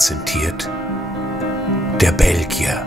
präsentiert der Belgier.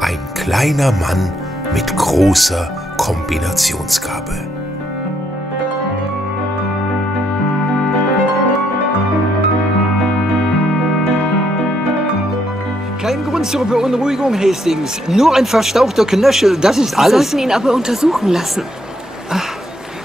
Ein kleiner Mann mit großer Kombinationsgabe. Kein Grund zur Beunruhigung, Hastings. Nur ein verstauchter Knöchel, das ist Sie alles. sollten ihn aber untersuchen lassen.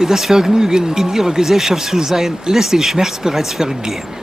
Das Vergnügen, in Ihrer Gesellschaft zu sein, lässt den Schmerz bereits vergehen.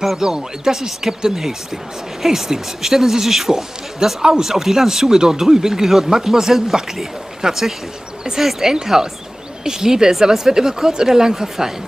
Pardon, das ist Captain Hastings. Hastings, stellen Sie sich vor, das Aus auf die Landzunge dort drüben gehört Mademoiselle Buckley. Tatsächlich. Es heißt Endhaus. Ich liebe es, aber es wird über kurz oder lang verfallen.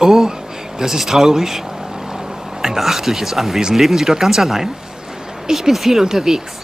Oh, das ist traurig. Ein beachtliches Anwesen. Leben Sie dort ganz allein? Ich bin viel unterwegs.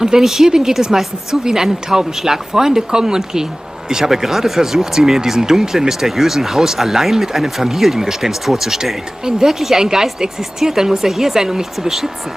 Und wenn ich hier bin, geht es meistens zu wie in einem Taubenschlag. Freunde kommen und gehen. Ich habe gerade versucht, Sie mir in diesem dunklen, mysteriösen Haus allein mit einem Familiengespenst vorzustellen. Wenn wirklich ein Geist existiert, dann muss er hier sein, um mich zu beschützen.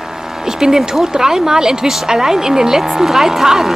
Ich bin dem Tod dreimal entwischt, allein in den letzten drei Tagen.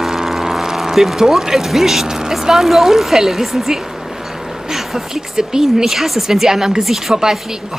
Dem Tod entwischt? Es waren nur Unfälle, wissen Sie? Ah, Verflixte Bienen. Ich hasse es, wenn sie einem am Gesicht vorbeifliegen.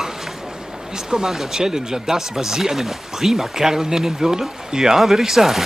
Ist Commander Challenger das, was Sie einen prima Kerl nennen würden? Ja, würde ich sagen.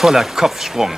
Voller Kopfsprung.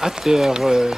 Hat er äh,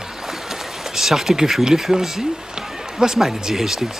sachte Gefühle für Sie? Was meinen Sie, Hastings?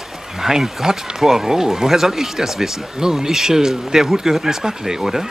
Mein Gott, Poirot, woher soll ich das wissen? Nun, ich, äh, Der Hut gehört Miss Buckley, oder?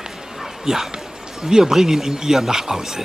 ja, wir bringen ihn ihr nach Hause.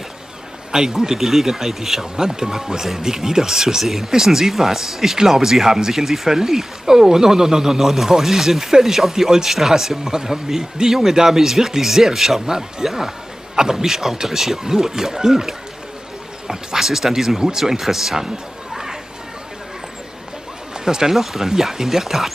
Eine gute Gelegenheit, die charmante Mademoiselle Nick wiederzusehen. Wissen Sie was? Ich glaube, Sie haben sich in sie verliebt. Oh, no, no, no, no, no, no. Sie sind völlig auf die Oldstraße, mon ami. Die junge Dame ist wirklich sehr charmant, ja. Aber mich interessiert nur ihr Hut. Und was ist an diesem Hut so interessant? Da ist ein Loch drin. Ja, in der Tat.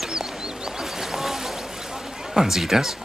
Waren Sie das?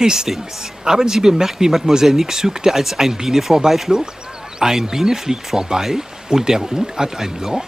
Hastings, haben Sie bemerkt, wie Mademoiselle Nick zuckte, als ein Biene vorbeiflog? Ein Biene fliegt vorbei und der Hut hat ein Loch?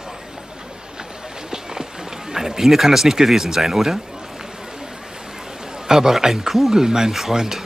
Eine Biene kann das nicht gewesen sein, oder? Aber ein Kugel, mein Freund.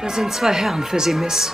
Da sind zwei Herren für Sie, Miss.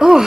Oh,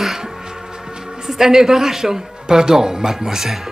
es ist eine Überraschung. Pardon, Mademoiselle.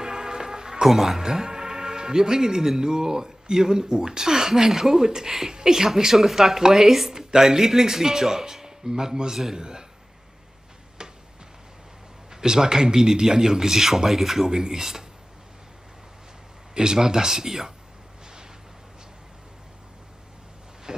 Commander? Wir bringen Ihnen nur Ihren Hut. Ach, mein Hut. Ich habe mich schon gefragt, wo er ist. Dein Lieblingslied, George. Mademoiselle. Es war kein Biene, die an Ihrem Gesicht vorbeigeflogen ist. Es war das ihr.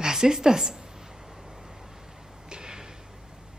Was ist das?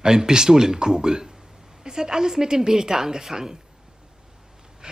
Ein Pistolenkugel. Es hat alles mit dem Bild da angefangen.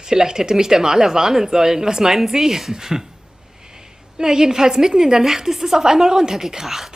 Vielleicht hätte mich der Maler warnen sollen. Was meinen Sie? Na, jedenfalls mitten in der Nacht ist es auf einmal runtergekracht.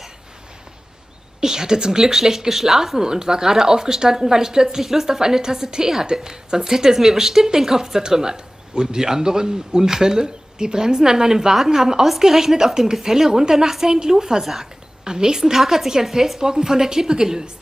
Ich hatte zum Glück schlecht geschlafen und war gerade aufgestanden, weil ich plötzlich Lust auf eine Tasse Tee hatte. Sonst hätte es mir bestimmt den Kopf zertrümmert. Und die anderen Unfälle? Die Bremsen an meinem Wagen haben ausgerechnet auf dem Gefälle runter nach St. Lou versagt. Am nächsten Tag hat sich ein Felsbrocken von der Klippe gelöst.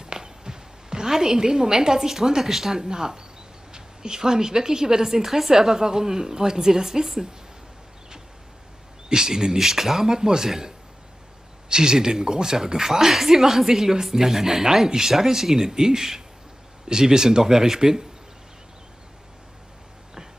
Gerade in dem Moment, als ich drunter gestanden habe. Ich freue mich wirklich über das Interesse, aber warum wollten Sie das wissen? Ist Ihnen nicht klar, Mademoiselle? Sie sind in großer Gefahr. Sie machen sich lustig. Nein, nein, nein, nein, ich sage es Ihnen, ich. Sie wissen doch, wer ich bin?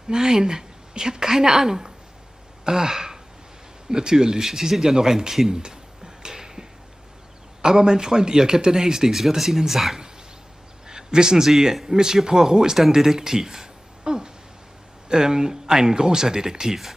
Nein, ich habe keine Ahnung. Natürlich, Sie sind ja noch ein Kind. Aber mein Freund, Ihr Captain Hastings, wird es Ihnen sagen. Wissen Sie, Monsieur Poirot ist ein Detektiv. Oh. Ähm, ein großer Detektiv.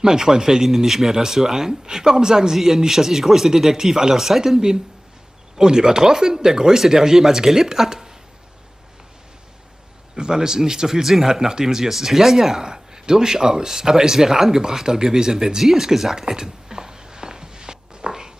Mein Freund fällt Ihnen nicht mehr das so ein? Warum sagen Sie ihr nicht, dass ich größter Detektiv aller Zeiten bin? Unübertroffen, der größte, der jemals gelebt hat. Weil es nicht so viel Sinn hat, nachdem Sie es selbst... Ja, ja, durchaus. Aber es wäre angebrachter gewesen, wenn Sie es gesagt hätten.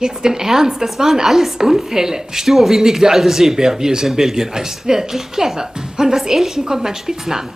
Jetzt im Ernst, das waren alles Unfälle. Stur wie Nick, der alte Seebär, wie es in Belgien heißt. Wirklich clever. Von was Ähnlichem kommt mein Spitzname.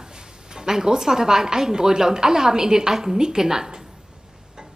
Mein Großvater war ein Eigenbrötler und alle haben ihn den alten Nick genannt.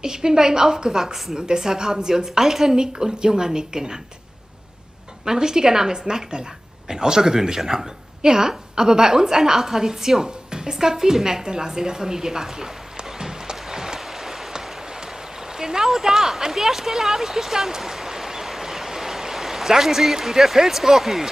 Ich bin bei ihm aufgewachsen und deshalb haben sie uns alter Nick und junger Nick genannt. Mein richtiger Name ist Magdala. Ein außergewöhnlicher Name. Ja, aber bei uns eine Art Tradition. Es gab viele Magdalas in der Familie Buckley. Genau da, an der Stelle habe ich gestanden. Sagen Sie, der Felsbrocken.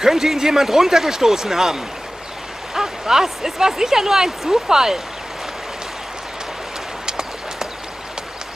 Könnte ihn jemand runtergestoßen haben? Ach was, es war sicher nur ein Zufall.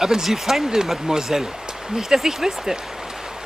Haben Sie Feinde, Mademoiselle? Nicht, dass ich wüsste.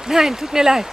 Nein, tut mir leid.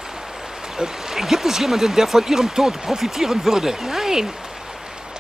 Gibt es jemanden, der von Ihrem Tod profitieren würde? Nein.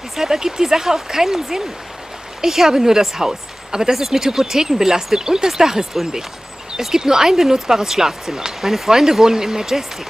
Deshalb ergibt die Sache auch keinen Sinn. Ich habe nur das Haus. Aber das ist mit Hypotheken belastet und das Dach ist undicht. Es gibt nur ein benutzbares Schlafzimmer. Meine Freunde wohnen im Majestic.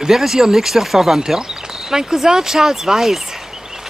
Wer ist Ihr nächster Verwandter? Mein Cousin Charles Weiss.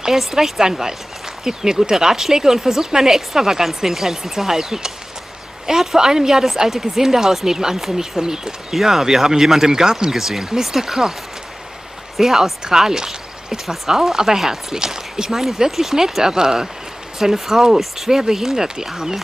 Er ist Rechtsanwalt, gibt mir gute Ratschläge und versucht, meine Extravaganzen in Grenzen zu halten. Er hat vor einem Jahr das alte Gesindehaus nebenan für mich vermietet. Ja, wir haben jemand im Garten gesehen. Mr. Croft. Sehr australisch. Etwas rau, aber herzlich. Ich meine wirklich nett, aber seine Frau ist schwer behindert, die Arme.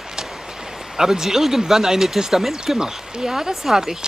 Haben Sie irgendwann ein Testament gemacht? Ja, das habe ich.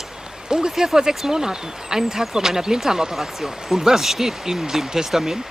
Ungefähr vor sechs Monaten. Einen Tag vor meiner Blinddarmoperation. Und was steht in dem Testament?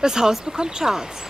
Das Haus bekommt Charles.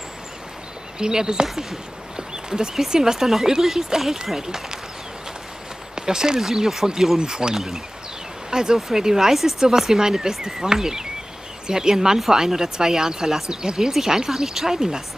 Viel mehr besitze ich nicht. Und das bisschen, was da noch übrig ist, erhält Freddy. Erzählen Sie mir von Ihren Freunden. Also, Freddy Rice ist sowas wie meine beste Freundin. Sie hat ihren Mann vor ein oder zwei Jahren verlassen. Er will sich einfach nicht scheiden lassen.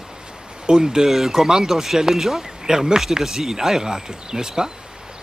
Und äh, Commander Challenger? Er möchte, dass Sie ihn heiraten, n'est-ce pas?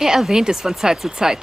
Er erwähnt es von Zeit zu Zeit.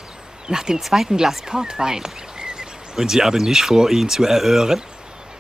Nach dem zweiten Glas Portwein. Und Sie haben nicht vor, ihn zu erhören?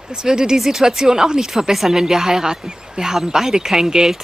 Das würde die Situation auch nicht verbessern, wenn wir heiraten. Wir haben beide kein Geld.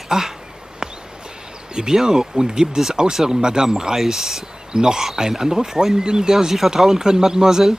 Eh bien, und gibt es außer Madame Reis noch eine andere Freundin, der Sie vertrauen können, Mademoiselle?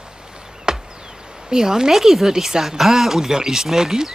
Ja, Maggie würde ich sagen. Ah, und wer ist Maggie?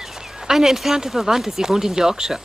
Eine entfernte Verwandte. Sie wohnt in Yorkshire.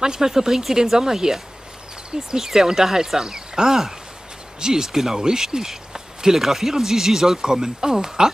Manchmal verbringt sie den Sommer hier. Sie ist nicht sehr unterhaltsam. Ah, sie ist genau richtig. Telegrafieren Sie, sie soll kommen. Oh. Ah,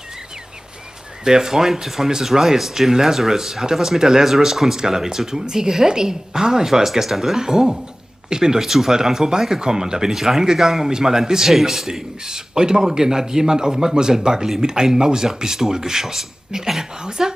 Der Freund von Mrs. Rice, Jim Lazarus, hat er was mit der Lazarus Kunstgalerie zu tun? Sie gehört ihm. Ah, ich war erst gestern drin. oh. Ich bin durch Zufall dran vorbeigekommen und da bin ich reingegangen, um mich mal ein bisschen... Hastings. Heute Morgen hat jemand auf Mademoiselle Bagley mit einem Mauserpistol geschossen. Mit einer Mauser?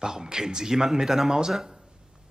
Warum kennen Sie jemanden mit einer Mauser?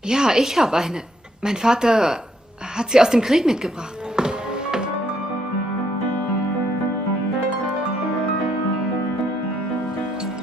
Ja, ich habe eine. Mein Vater hat sie aus dem Krieg mitgebracht.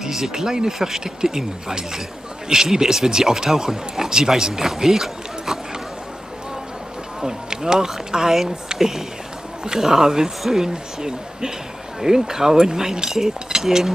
Diese kleine versteckte Hinweise. Ich liebe es, wenn sie auftauchen. Sie weisen der Weg. Noch eins. Braves Hündchen. Schön kauen, mein Schätzchen.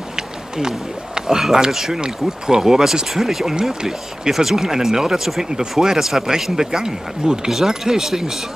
Ja. Alles schön und gut, Poirot, aber es ist völlig unmöglich. Wir versuchen, einen Mörder zu finden, bevor er das Verbrechen begangen hat. Gut gesagt, Hastings.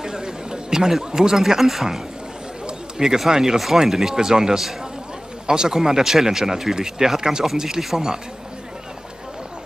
Ich meine, wo sollen wir anfangen? Mir gefallen Ihre Freunde nicht besonders. Außer Commander Challenger natürlich. Der hat ganz offensichtlich Format.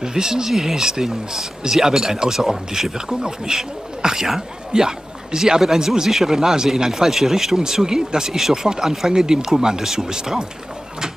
Wissen Sie, Hastings, Sie haben eine außerordentliche Wirkung auf mich. Ach ja? Ja, Sie haben eine so sichere Nase in eine falsche Richtung zu gehen, dass ich sofort anfange, dem Kommando zu misstrauen.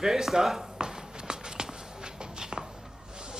Wer ist da?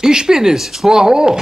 Ich bin es, Poirot.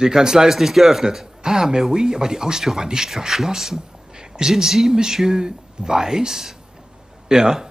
Die Kanzlei ist nicht geöffnet. Ah, mais oui, aber die Haustür war nicht verschlossen. Sind Sie Monsieur Weiss? Ja.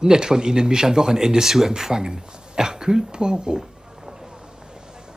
Nett von Ihnen, mich am Wochenende zu empfangen. Hercule Poirot.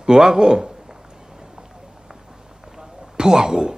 Poirot. Poirot.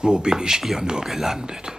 Wo bin ich hier nur gelandet?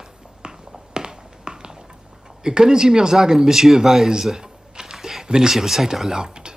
Können Sie mir sagen, Monsieur Weiss, wenn es Ihre Zeit erlaubt,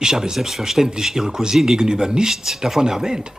ich habe selbstverständlich Ihre Cousine gegenüber nichts davon erwähnt.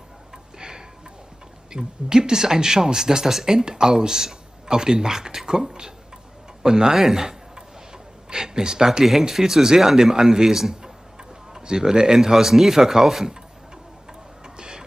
Gibt es eine Chance, dass das Endaus auf den Markt kommt? Oh nein. Miss Buckley hängt viel zu sehr an dem Anwesen. Sie würde Endhaus nie verkaufen.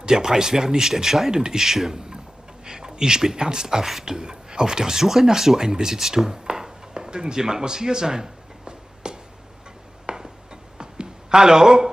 Der Preis wäre nicht entscheidend. Ich, ähm, ich bin ernsthaft äh, auf der Suche nach so einem Besitztum. Irgendjemand muss hier sein. Hallo?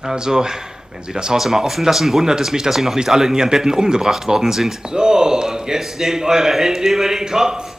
Also, wenn Sie das Haus immer offen lassen, wundert es mich, dass Sie noch nicht alle in Ihren Betten umgebracht worden sind. So, und jetzt nehmt eure Hände über den Kopf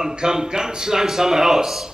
und kommt ganz langsam raus.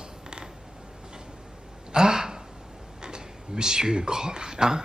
Monsieur Croft? Ja?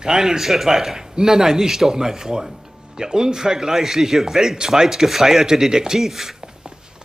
Keinen Schritt weiter. Nein, nein, nicht doch, mein Freund. Der unvergleichliche, weltweit gefeierte Detektiv,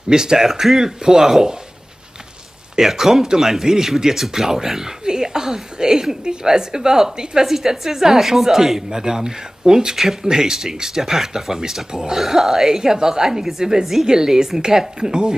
Mr. Hercule Poirot. Er kommt, um ein wenig mit dir zu plaudern. Wie aufregend. Ich weiß überhaupt nicht, was ich dazu sagen soll. Enchanté, Madame. Und Captain Hastings, der Partner von Mr. Poirot. Oh, ich habe auch einiges über Sie gelesen, Captain. Oh,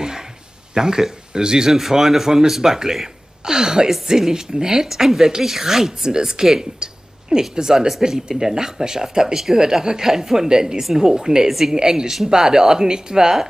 danke. Sie sind Freunde von Miss Buckley. Oh, ist sie nicht nett? Ein wirklich reizendes Kind. Nicht besonders beliebt in der Nachbarschaft, habe ich gehört, aber kein Wunder in diesen hochnäsigen englischen Badeorten, nicht wahr?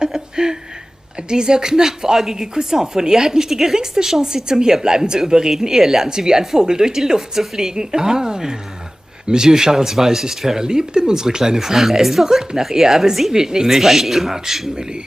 Dieser knopfäugige Cousin von ihr hat nicht die geringste Chance, sie zum Hierbleiben zu überreden. Er lernt sie wie ein Vogel durch die Luft zu fliegen. Ah, Monsieur Charles Weiss ist verliebt in unsere kleine Freundin. Er ist verrückt nach ihr, aber sie will nichts Nicht von ihm. tratschen, Millie.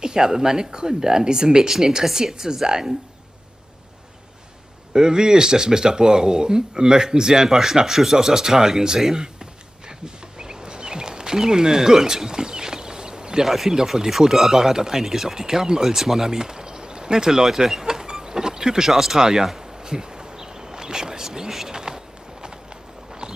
Ich habe meine Gründe, an diesem Mädchen interessiert zu sein. Äh, Wie ist es, Mr. Poirot? Möchten Sie ein paar Schnappschüsse aus Australien sehen? Nun, äh, Gut. Der Erfinder von dem Fotoapparat hat einiges auf die Kerben, als Mon ami. Nette Leute. Typische Australier. Ich weiß nicht.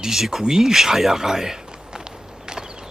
Diese Kui-Schreierei.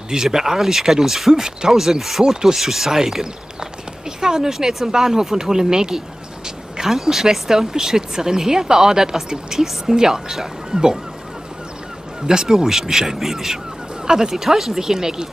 Diese Beharrlichkeit, uns 5000 Fotos zu zeigen. Ich fahre nur schnell zum Bahnhof und hole Maggie. Krankenschwester und Beschützerin, herbeordert aus dem tiefsten Yorkshire. Bon. Das beruhigt mich ein wenig. Aber Sie täuschen sich in Maggie.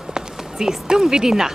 Sie ist dumm wie die Nacht.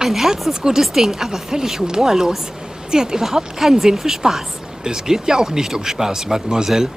Ein herzensgutes Ding, aber völlig humorlos. Sie hat überhaupt keinen Sinn für Spaß. Es geht ja auch nicht um Spaß, Mademoiselle.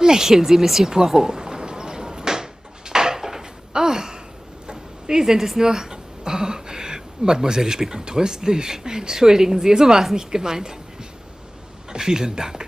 Lächeln Sie, Monsieur Poirot. Oh, Sie sind es nur. Mademoiselle, ich bin untröstlich. Entschuldigen Sie, so war es nicht gemeint. Vielen Dank.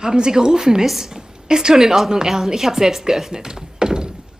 Haben Sie gerufen, Miss? Ist schon in Ordnung, Ellen. Ich habe selbst geöffnet.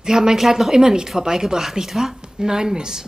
Sie haben mein Kleid noch immer nicht vorbeigebracht, nicht wahr? Nein, Miss.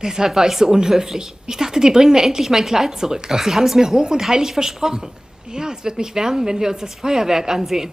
Deshalb war ich so unhöflich. Ich dachte, die bringen mir endlich mein Kleid zurück. Sie haben es mir hoch und heilig versprochen. Ja, es wird mich wärmen, wenn wir uns das Feuerwerk ansehen.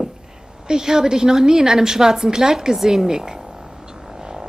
Ich habe dich noch nie in einem schwarzen Kleid gesehen, Nick.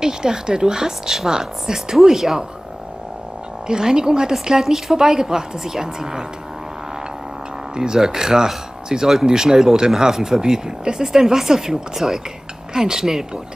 Ich dachte, du hast schwarz. Das tue ich auch. Die Reinigung hat das Kleid nicht vorbeigebracht, das ich anziehen wollte. Dieser Krach. Sie sollten die Schnellboote im Hafen verbieten. Das ist ein Wasserflugzeug, kein Schnellboot.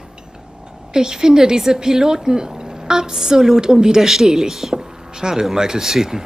Ich finde diese Piloten absolut unwiderstehlich. Schade um Michael Seaton.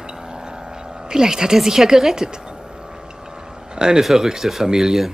Vielleicht hat er sich ja gerettet. Eine verrückte Familie.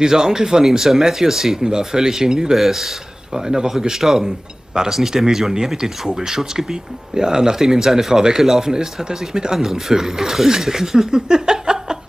Dieser Onkel von ihm, Sir Matthew Seaton, war völlig hinüber. Er ist vor einer Woche gestorben. War das nicht der Millionär mit den Vogelschutzgebieten? Ja, nachdem ihm seine Frau weggelaufen ist, hat er sich mit anderen Vögeln getröstet.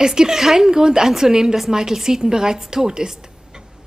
Es gibt keinen Grund anzunehmen, dass Michael Seaton bereits tot ist.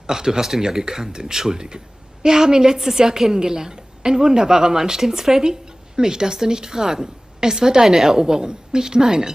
Ach, du hast ihn ja gekannt, entschuldige. Wir haben ihn letztes Jahr kennengelernt. Ein wunderbarer Mann, stimmt's, Freddy? Mich darfst du nicht fragen. Es war deine Eroberung, nicht meine.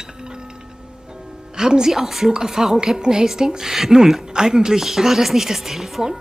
Haben Sie auch Flugerfahrung, Captain Hastings? Nun, eigentlich. War das nicht das Telefon?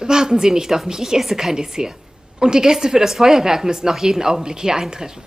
Warten Sie nicht auf mich, ich esse kein Dessert. Und die Gäste für das Feuerwerk müssen auch jeden Augenblick hier eintreffen.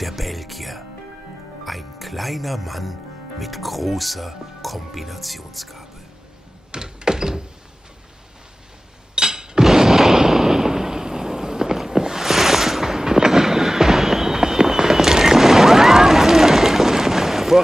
Der Belgier. Ein kleiner Mann mit großer Kombinationsgabe.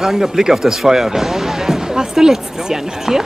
Hervorragender Blick auf das Feuerwerk. Warst du letztes Jahr nicht hier?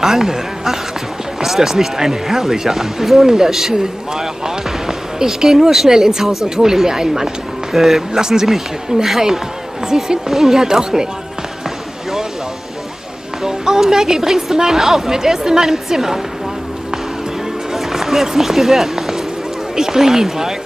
Alle Achtung! Ist das nicht ein herrlicher Anblick? Wunderschön. Ich gehe nur schnell ins Haus und hole mir einen Mantel. Äh, lassen Sie mich. Nein, Sie finden ihn ja doch nicht. Maggie, bringst du meinen auch mit? Er ist in meinem Zimmer. Mir hat's nicht gehört. Ich bringe ihn dir.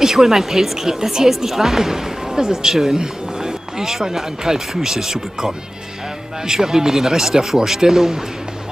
Ich hol mein Pelzcape. Das hier ist nicht warm genug. Das ist schön. Ich fange an, kalt Füße zu bekommen. Ich werde mir den Rest der Vorstellung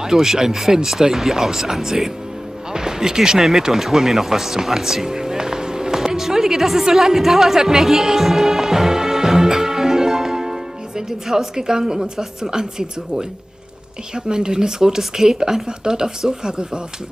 durch ein Fenster in die Aus ansehen. Ich gehe schnell mit und hol mir noch was zum Anziehen. Entschuldige, dass es so lange gedauert hat, Maggie. Ich. Wir sind ins Haus gegangen, um uns was zum Anziehen zu holen. Ich habe mein dünnes rotes Cape einfach dort aufs Sofa geworfen.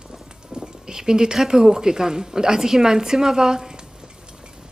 Ich bin die Treppe hochgegangen und als ich in meinem Zimmer war,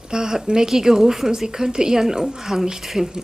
da hat Maggie gerufen, sie könnte ihren Umhang nicht finden.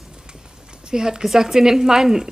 Sie hat gesagt, sie nimmt meinen,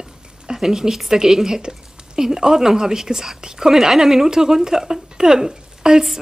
wenn ich nichts dagegen hätte. In Ordnung, habe ich gesagt. Ich komme in einer Minute runter und dann, als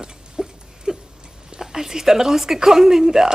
als ich dann rausgekommen bin, da.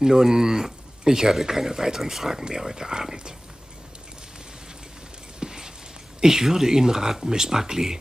Nun, ich habe keine weiteren Fragen mehr heute Abend. Ich würde Ihnen raten, Miss Buckley,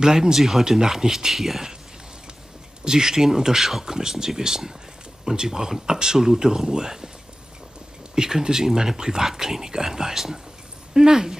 Bleiben Sie heute Nacht nicht hier. Sie stehen unter Schock, müssen Sie wissen. Und Sie brauchen absolute Ruhe. Ich könnte Sie in meine Privatklinik einweisen. Nein.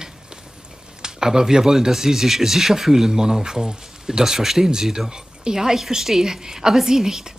Aber wir wollen, dass Sie sich sicher fühlen, mon enfant. Das verstehen Sie doch. Ja, ich verstehe. Aber Sie nicht.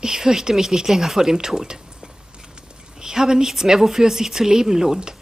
Ich fürchte mich nicht länger vor dem Tod. Ich habe nichts mehr, wofür es sich zu leben lohnt.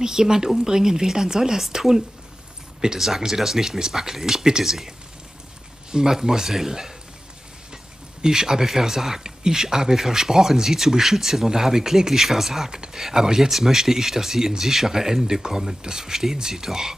Wenn mich jemand umbringen will, dann soll er es tun. Bitte sagen Sie das nicht, Miss Buckley. Ich bitte Sie. Mademoiselle, ich habe versagt. Ich habe versprochen, Sie zu beschützen und habe kläglich versagt. Aber jetzt möchte ich, dass Sie in sichere Ende kommen. Das verstehen Sie doch.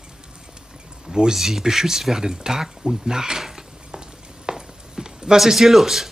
Wo Sie beschützt werden, Tag und Nacht. Was ist hier los?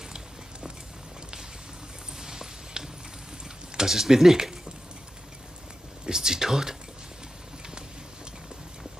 Was ist mit Nick? Ist sie tot?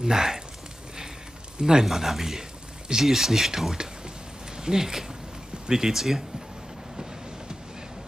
Nein. Nein, mon ami. Sie ist nicht tot. Nick. Wie geht's ihr?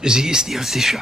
Sie ist ihr sicher.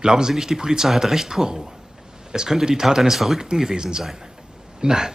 Glauben Sie nicht, die Polizei hat recht, Poirot? Es könnte die Tat eines Verrückten gewesen sein. Nein.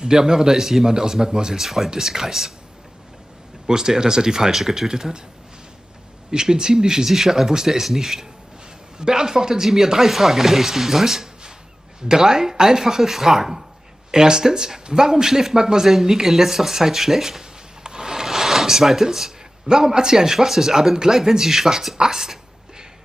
Der Mörder ist jemand aus Mademoiselles Freundeskreis. Wusste er, dass er die Falsche getötet hat? Ich bin ziemlich sicher, er wusste es nicht. Beantworten Sie mir drei Fragen, Hastings. Was? Drei einfache Fragen. Erstens, warum schläft Mademoiselle Nick in letzter Zeit schlecht? Zweitens, warum hat sie ein schwarzes Abendkleid, wenn sie schwarz asst?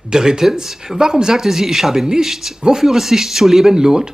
Drittens, warum sagte sie, ich habe nichts, wofür es sich zu leben lohnt?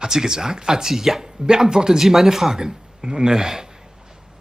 Hat sie gesagt? Hat sie, ja. Beantworten Sie meine Fragen. Nun, äh,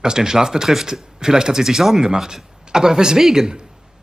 was den Schlaf betrifft, vielleicht hat sie sich Sorgen gemacht. Aber weswegen?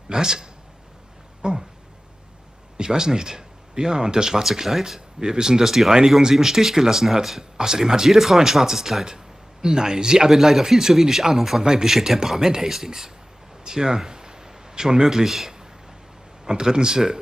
Was? Oh. Ich weiß nicht. Ja, und das schwarze Kleid? Wir wissen, dass die Reinigung sie im Stich gelassen hat. Außerdem hat jede Frau ein schwarzes Kleid. Nein, Sie haben leider viel zu wenig Ahnung von weiblichem Temperament, Hastings. Tja, schon möglich. Und drittens, äh,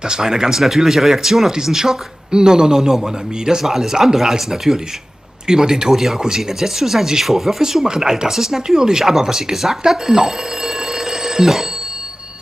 das war eine ganz natürliche Reaktion auf diesen Schock. No, no, no, no, mon ami. Das war alles andere als natürlich. Über den Tod Ihrer Cousine entsetzt zu sein, sich Vorwürfe zu machen, all das ist natürlich. Aber was sie gesagt hat, no. No.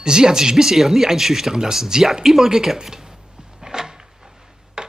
Sie hat sich bisher nie einschüchtern lassen. Sie hat immer gekämpft.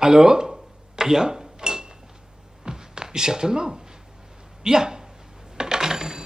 Hallo? Ja? Certainement. Ja.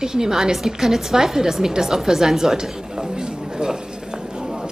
Ich nehme an, es gibt keine Zweifel, dass Nick das Opfer sein sollte.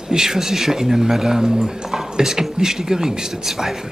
Ich versichere Ihnen, Madame, es gibt nicht die geringste Zweifel.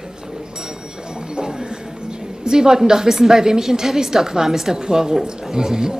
Sie wollten doch wissen, bei wem ich in Tavistock war, Mr. Poirot. Mhm.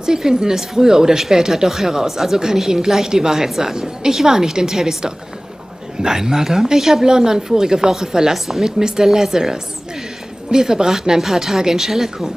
Sie finden es früher oder später doch heraus, also kann ich Ihnen gleich die Wahrheit sagen. Ich war nicht in Tavistock. Nein, Madame? Ich habe London vorige Woche verlassen mit Mr. Lazarus. Wir verbrachten ein paar Tage in Shalacombe.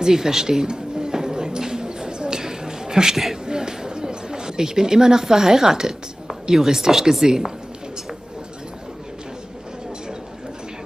Sie verstehen. Verstehe. Ich bin immer noch verheiratet, juristisch gesehen.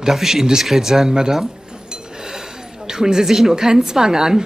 Darf ich indiskret sein, Madame? Tun Sie sich nur keinen Zwang an.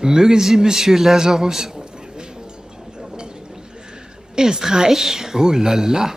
Mögen Sie Monsieur Lazarus? Er ist reich. Oh la la.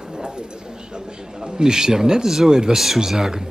Nicht sehr nett, so etwas zu sagen.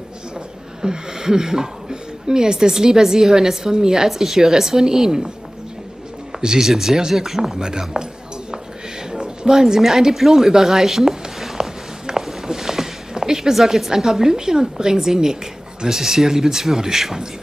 mir ist es lieber, Sie hören es von mir, als ich höre es von Ihnen. Sie sind sehr, sehr klug, Madame. Wollen Sie mir ein Diplom überreichen? Ich besorge jetzt ein paar Blümchen und bringe sie Nick. Das ist sehr liebenswürdig von Ihnen.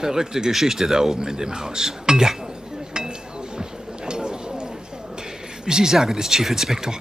Verrückte Geschichte da oben in dem Haus. Ja. Sie sagen es, Chief Inspector.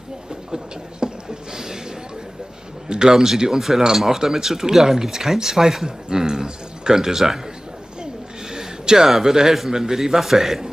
Glauben Sie, die Unfälle haben auch damit zu tun? Daran gibt es keinen Zweifel. Hm, könnte sein. Tja, würde helfen, wenn wir die Waffe hätten.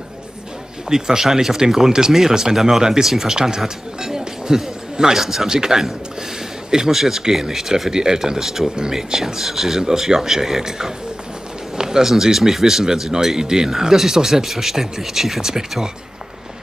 Liegt wahrscheinlich auf dem Grund des Meeres, wenn der Mörder ein bisschen Verstand hat. Hm, meistens haben sie keinen. Ich muss jetzt gehen. Ich treffe die Eltern des toten Mädchens. Sie sind aus Yorkshire hergekommen. Lassen Sie es mich wissen, wenn Sie neue Ideen haben. Das ist doch selbstverständlich, Chief Inspector.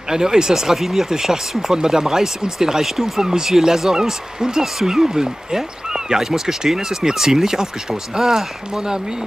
Eine äußerst raffinierte Schachzug von Madame Reis, uns den Reichtum von Monsieur Lazarus unterzujubeln, ja? Ja, ich muss gestehen, es ist mir ziemlich aufgestoßen. Ach, mon ami.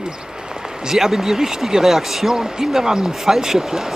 Sie haben die richtige Reaktion immer an falsche Platz.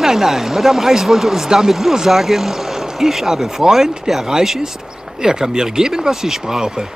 Nein, nein, Madame Reis wollte uns damit nur sagen, ich habe Freund, der reich ist. Er kann mir geben, was ich brauche.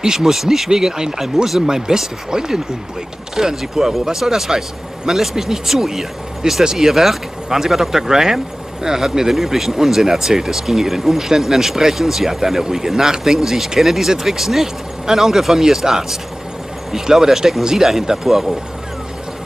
Ich muss nicht wegen einem Almosen meine beste Freundin umbringen. Hören Sie, Poirot, was soll das heißen? Man lässt mich nicht zu ihr. Ist das Ihr Werk? Waren Sie bei Dr. Graham? Er hat mir den üblichen Unsinn erzählt. Es ginge ihr den Umständen entsprechend. Sie hat eine ruhige Nacht. Denken Sie, ich kenne diese Tricks nicht? Ein Onkel von mir ist Arzt. Ich glaube, da stecken Sie dahinter, Poirot.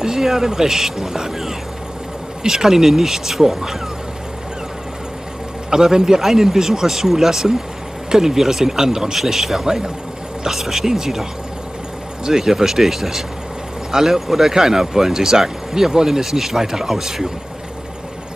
Sie haben recht, mon ami. Ich kann Ihnen nichts vormachen. Aber wenn wir einen Besucher zulassen, können wir es den anderen schlecht verweigern. Das verstehen Sie doch. Sicher verstehe ich das. Alle oder keiner wollen Sie sagen. Wir wollen es nicht weiter ausführen.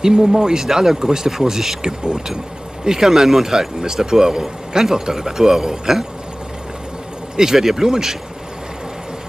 Im Moment ist allergrößte Vorsicht geboten. Ich kann meinen Mund halten, Mr. Poirot. Kein Wort darüber, Poirot. Hä? Ich werde ihr Blumen schicken.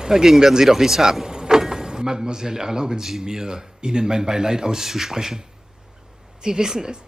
Dagegen werden Sie doch nichts haben. Mademoiselle, erlauben Sie mir, Ihnen mein Beileid auszusprechen? Sie wissen es.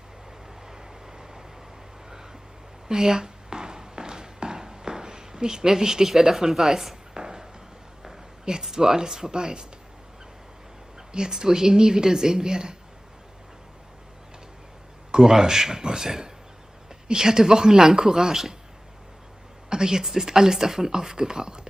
Naja. Nicht mehr wichtig, wer davon weiß. Jetzt, wo alles vorbei ist. Jetzt, wo ich ihn nie wiedersehen werde. Courage, Mademoiselle. Ich hatte wochenlang Courage. Aber jetzt ist alles davon aufgebraucht.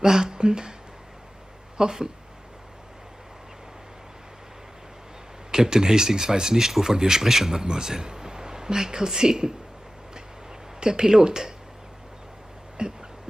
Warten, hoffen. Captain Hastings weiß nicht, wovon wir sprechen, Mademoiselle. Michael Seaton. Der Pilot.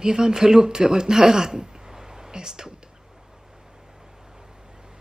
Wir waren verlobt, wir wollten heiraten. Er ist tot.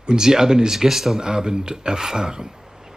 Und Sie haben es gestern Abend erfahren.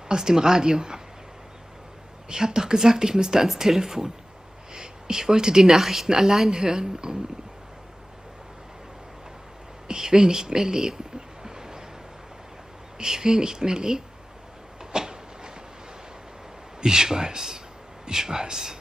Aus dem Radio. Ich habe doch gesagt, ich müsste ans Telefon. Ich wollte die Nachrichten allein hören, um. Ich will nicht mehr leben. Ich will nicht mehr leben. Ich weiß, ich weiß.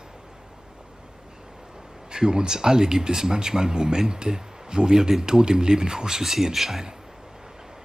Für uns alle gibt es manchmal Momente, wo wir den Tod im Leben vorzusehen scheinen.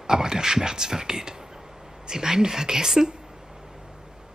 Aber der Schmerz vergeht. Sie meinen vergessen?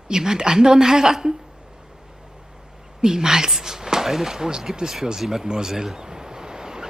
Jemand anderen heiraten? Niemals. Eine Trost gibt es für Sie, Mademoiselle.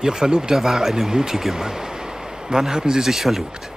Ihr Verlobter war eine mutige Mann. Wann haben Sie sich verlobt?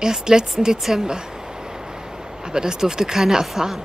Erst letzten Dezember. Aber das durfte keiner erfahren.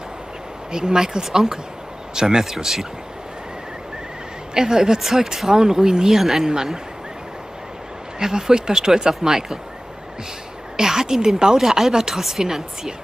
Wegen Michaels Onkel. Sir Matthew Seaton. Er war überzeugt, Frauen ruinieren einen Mann. Er war furchtbar stolz auf Michael. Er hat ihm den Bau der Albatros finanziert.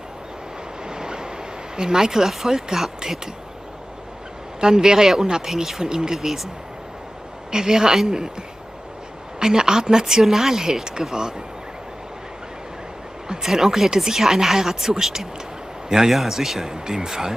Wenn Michael Erfolg gehabt hätte, dann wäre er unabhängig von ihm gewesen. Er wäre ein. eine Art Nationalheld geworden. Und sein Onkel hätte sicher eine Heirat zugestimmt. Ja, ja, sicher, in dem Fall.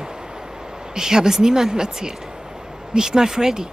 Ich habe es niemandem erzählt. Nicht mal Freddy.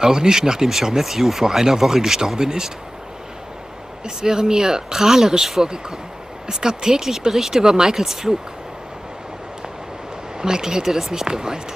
Auch nicht, nachdem Sir Matthew vor einer Woche gestorben ist? Es wäre mir prahlerisch vorgekommen. Es gab täglich Berichte über Michaels Flug. Michael hätte das nicht gewollt.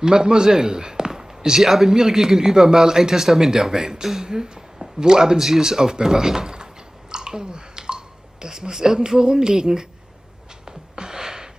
Mademoiselle, Sie haben mir gegenüber mal ein Testament erwähnt. Mhm. Wo haben Sie es aufbewahrt? Oh, das muss irgendwo rumliegen.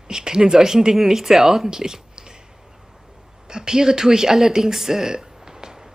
Ich bin in solchen Dingen nicht sehr ordentlich. Papiere tue ich allerdings äh,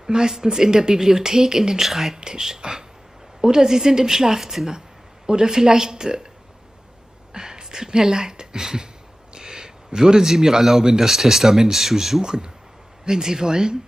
meistens in der Bibliothek in den Schreibtisch. Oder sie sind im Schlafzimmer. Oder vielleicht. Äh, es tut mir leid. Würden Sie mir erlauben, das Testament zu suchen? Wenn Sie wollen.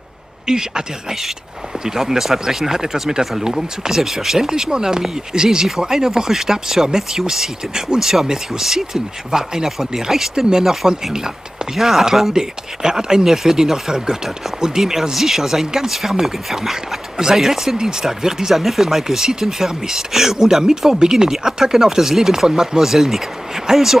Ich hatte recht. Sie glauben, das Verbrechen hat etwas mit der Verlobung zu tun? Selbstverständlich, mon ami. Sehen Sie, vor einer Woche starb Sir Matthew Seaton. Und Sir Matthew Seaton war einer von den reichsten Männern von England. Ja, Attendez, er hat einen Neffe, den er vergöttert und dem er sicher sein ganz Vermögen vermacht hat. Seit letzten Dienstag wird dieser Neffe Michael Seaton vermisst. Und am Mittwoch beginnen die Attacken auf das Leben von Mademoiselle Nick. Also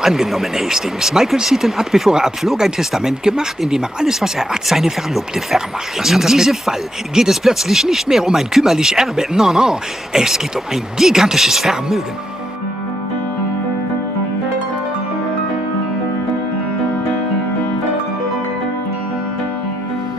angenommen, Hastings. Michael Seaton hat, bevor er abflog, ein Testament gemacht, in dem er alles, was er hat, seine Verlobte vermacht. Was in diesem Fall geht es plötzlich nicht mehr um ein kümmerlich Erbe. Nein, nein. Es geht um ein gigantisches Vermögen.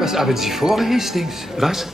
Was haben Sie vor, Hastings? Was?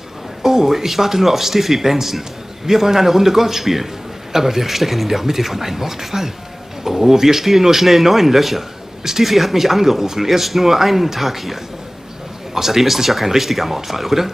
Oh, ich warte nur auf Stiffy Benson. Wir wollen eine Runde Golf spielen. Aber wir stecken in der Mitte von einem Mordfall. Oh, wir spielen nur schnell neun Löcher. Stiffy hat mich angerufen. Er ist nur einen Tag hier. Außerdem ist es ja kein richtiger Mordfall, oder?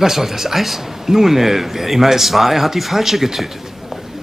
Was soll das heißen? Nun, äh, wer immer es war, er hat die Falsche getötet.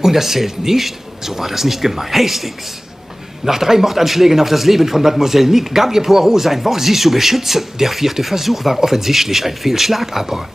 Und das zählt nicht? So war das nicht gemeint. Hastings! Nach drei Mordanschlägen auf das Leben von Mademoiselle Nick gab ihr Poirot sein Wort, sie zu beschützen. Der vierte Versuch war offensichtlich ein Fehlschlag, aber...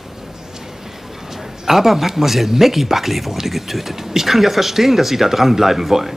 Aber Mademoiselle Maggie Buckley wurde getötet. Ich kann ja verstehen, dass Sie da dranbleiben wollen.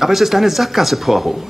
Aber es ist eine Sackgasse, Poirot.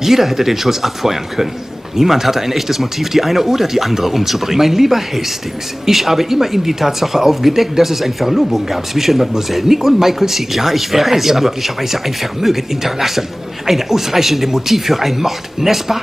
Jeder hätte den Schuss abfeuern können. Niemand hatte ein echtes Motiv, die eine oder die andere umzubringen. Mein lieber Hastings, ich habe immerhin die Tatsache aufgedeckt, dass es eine Verlobung gab zwischen Mademoiselle Nick und Michael Seaton. Ja, ich Er hat weiß, ihr aber- möglicherweise ein Vermögen hinterlassen. Ein ausreichendes Motiv für einen Mord, n'est-ce pas?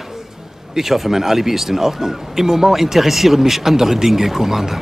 Ich hoffe, mein Alibi ist in Ordnung. Im Moment interessieren mich andere Dinge, Commander.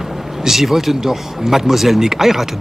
Sie wollten doch Mademoiselle Nick heiraten.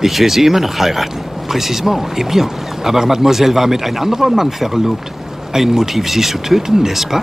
Ich will sie immer noch heiraten. Précisément, eh bien. Aber Mademoiselle war mit einem anderen Mann verlobt. Ein Motiv, sie zu töten, n'est-ce pas?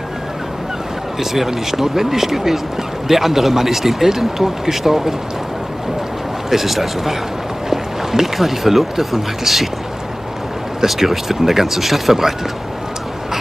Es wäre nicht notwendig gewesen. Der andere Mann ist den Elterntod gestorben. Es ist also wahr. Nick war die Verlobte von Michael Seaton. Das Gerücht wird in der ganzen Stadt verbreitet.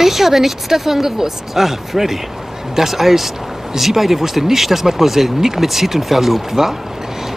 Ich habe nichts davon gewusst. Ah, Freddy. Das heißt, Sie beide wussten nicht, dass Mademoiselle Nick mit Seaton verlobt war?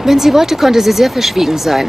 Wenn sie wollte, konnte sie sehr verschwiegen sein.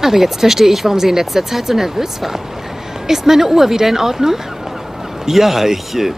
Aber jetzt verstehe ich, warum sie in letzter Zeit so nervös war. Ist meine Uhr wieder in Ordnung? Ja, ich. Äh,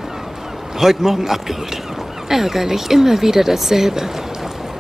heute Morgen abgeholt. Ärgerlich, immer wieder dasselbe.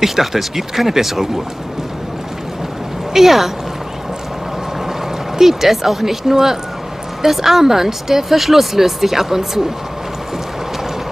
Ich dachte, es gibt keine bessere Uhr. Ja. Gibt es auch nicht, nur das Armband, der Verschluss löst sich ab und zu.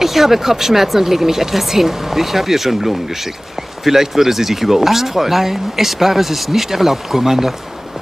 Ich habe Kopfschmerzen und lege mich etwas hin. Ich habe ihr schon Blumen geschickt. Vielleicht würde sie sich über Obst Ah, freuen. Nein, Essbares ist nicht erlaubt, Commander.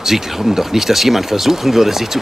Sie glauben doch nicht, dass jemand versuchen würde, sich zu.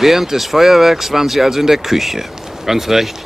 Während des Feuerwerks waren Sie also in der Küche. Ganz recht.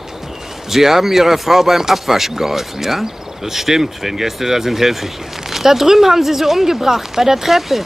Sie haben Ihrer Frau beim Abwaschen geholfen, ja? Das stimmt. Wenn Gäste da sind, helfe ich ihr. Da drüben haben sie sie umgebracht, bei der Treppe.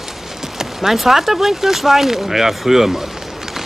Mein Vater bringt nur Schweine um. Naja, früher mal.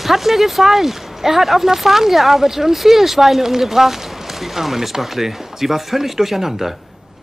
Hat mir gefallen. Er hat auf einer Farm gearbeitet und viele Schweine umgebracht. Die arme Miss Buckley. Sie war völlig durcheinander.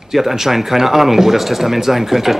Sie hat anscheinend keine Ahnung, wo das Testament sein könnte.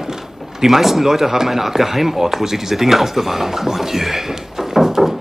Die meisten Leute haben eine Art Geheimort, wo sie diese Dinge aufbewahren. Mon Dieu.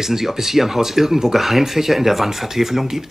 Wissen Sie, ob es hier im Haus irgendwo Geheimfächer in der Wandvertäfelung gibt?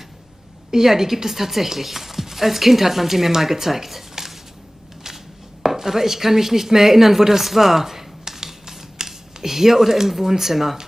Ja, die gibt es tatsächlich. Als Kind hat man sie mir mal gezeigt. Aber ich kann mich nicht mehr erinnern, wo das war. Hier oder im Wohnzimmer.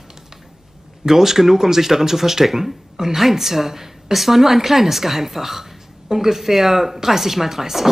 Groß genug, um sich darin zu verstecken? Oh nein, Sir. Es war nur ein kleines Geheimfach. Ungefähr 30 mal 30.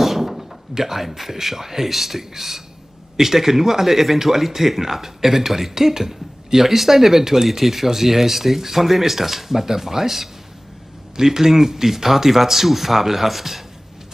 Geheimfächer, Hastings. Ich decke nur alle Eventualitäten ab. Eventualitäten? Hier ist eine Eventualität für Sie, Hastings. Von wem ist das? Madame Price? Liebling, die Party war zu fabelhaft.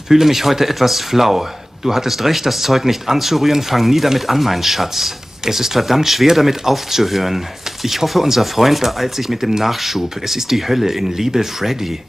Fühle mich heute etwas flau. Du hattest recht, das Zeug nicht anzurühren. Fang nie damit an, mein Schatz. Es ist verdammt schwer, damit aufzuhören. Ich hoffe, unser Freund beeilt sich mit dem Nachschub. Es ist die Hölle in Liebe, Freddy.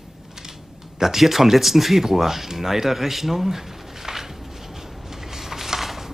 Datiert vom letzten Februar. Schneiderrechnung?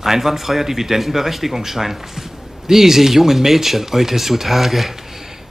Einwandfreier Dividendenberechtigungsschein. Diese jungen Mädchen heutzutage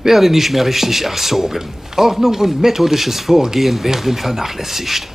werden nicht mehr richtig erzogen. Ordnung und methodisches Vorgehen werden vernachlässigt.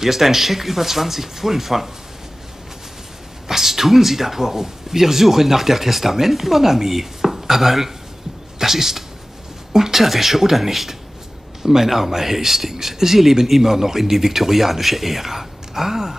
Hier ist ein Scheck über 20 Pfund von... Was tun Sie da, Poirot? Wir suchen nach der Testament, Mon ami. Aber das ist Unterwäsche, oder nicht? Mein armer Hastings, Sie leben immer noch in die viktorianische Ära. Ah.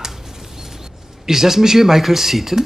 Ist das Monsieur Michael Seaton?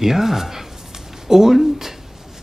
Ja. Und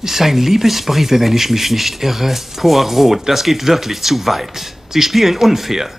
sein Liebesbriefe, wenn ich mich nicht irre. Poirot, das geht wirklich zu weit. Sie spielen unfair.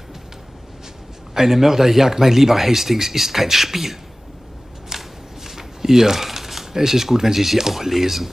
Eine Mörderjagd, mein lieber Hastings, ist kein Spiel. Ja, es ist gut, wenn Sie sie auch lesen.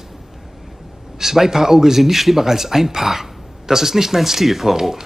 Zwei Paar Augen sind nicht schlimmer als ein Paar. Das ist nicht mein Stil, Poirot.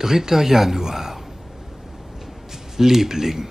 3. Januar. Liebling.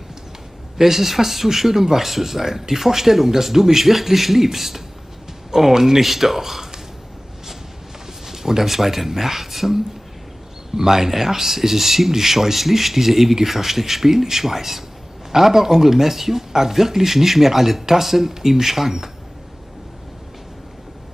Es ist fast zu schön, um wahr zu sein. Die Vorstellung, dass du mich wirklich liebst. Oh, nicht doch. Und am 2. März? Mein Herz, es ist ziemlich scheußlich, diese ewige Versteckspiel, ich weiß. Aber Onkel Matthew hat wirklich nicht mehr alle Tassen im Schrank.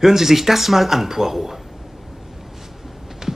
Hören Sie sich das mal an, Poirot.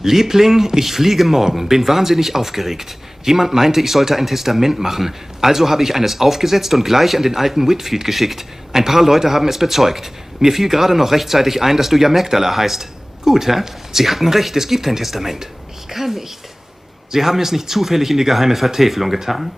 Liebling, ich fliege morgen, bin wahnsinnig aufgeregt. Jemand meinte, ich sollte ein Testament machen. Also habe ich eines aufgesetzt und gleich an den alten Whitfield geschickt. Ein paar Leute haben es bezeugt. Mir fiel gerade noch rechtzeitig ein, dass du ja Magdala heißt. Gut, hä? Sie hatten recht, es gibt ein Testament. Ich kann nicht. Sie haben es nicht zufällig in die geheime Vertäfelung getan?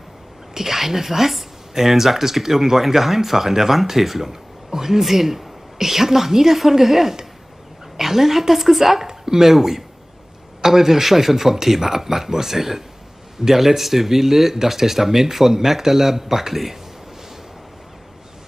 Die geheime was? Ellen sagt, es gibt irgendwo ein Geheimfach in der Wandtäfelung. Unsinn. Ich habe noch nie davon gehört. Ellen hat das gesagt? Mais oui. Aber wir schweifen vom Thema ab, Mademoiselle. Der letzte Wille, das Testament von Magdala Buckley.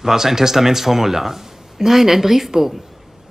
War es ein Testamentsformular? Nein, ein Briefbogen.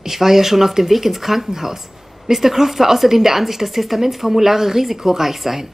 Ich war ja schon auf dem Weg ins Krankenhaus. Mr. Croft war außerdem der Ansicht, dass Testamentsformulare risikoreich seien.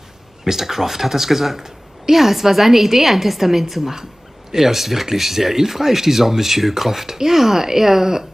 Mr. Croft hat das gesagt? Ja, es war seine Idee, ein Testament zu machen. Er ist wirklich sehr hilfreich, dieser Monsieur Croft. Ja, er.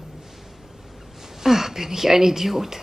Ach, bin ich ein Idiot.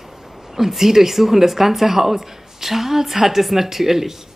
Und Sie durchsuchen das ganze Haus. Charles hat es natürlich.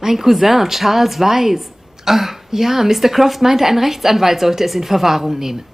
Mein Cousin Charles weiß. Ah. Ja, Mr. Croft meinte, ein Rechtsanwalt sollte es in Verwahrung nehmen.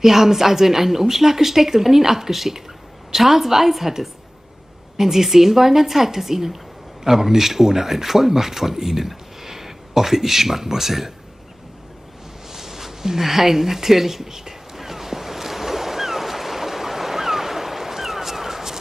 Wir haben es also in einen Umschlag gesteckt und an ihn abgeschickt. Charles Weiß hat es. Wenn Sie es sehen wollen, dann zeigt es Ihnen. Aber nicht ohne ein Vollmacht von Ihnen. Hoffe ich, Mademoiselle. Nein, natürlich nicht.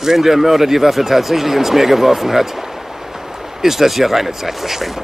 Wenn der Mörder die Waffe tatsächlich ins Meer geworfen hat, ist das hier reine Zeitverschwendung.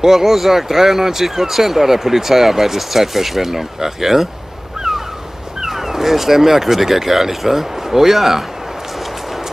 Poirot sagt, 93 Prozent aller Polizeiarbeit ist Zeitverschwendung. Ach ja? Er ist ein merkwürdiger Kerl, nicht wahr? Oh ja.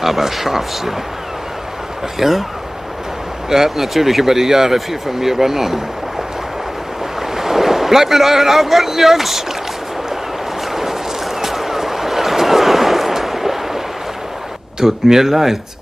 Aber Scharfsinn. Ach ja? Er hat natürlich über die Jahre viel von mir übernommen. Bleibt mit euren Augen unten, Jungs! Tut mir leid.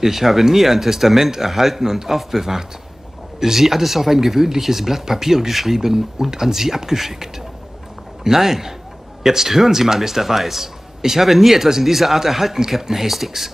Ich habe nie ein Testament erhalten und aufbewahrt. Sie hat es auf ein gewöhnliches Blatt Papier geschrieben und an Sie abgeschickt. Nein. Jetzt hören Sie mal, Mr. Weiss. Ich habe nie etwas in dieser Art erhalten, Captain Hastings.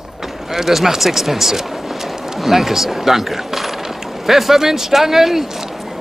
Äh, Das macht sechs Pence. Danke, Sir. Danke. Pfefferminzstangen!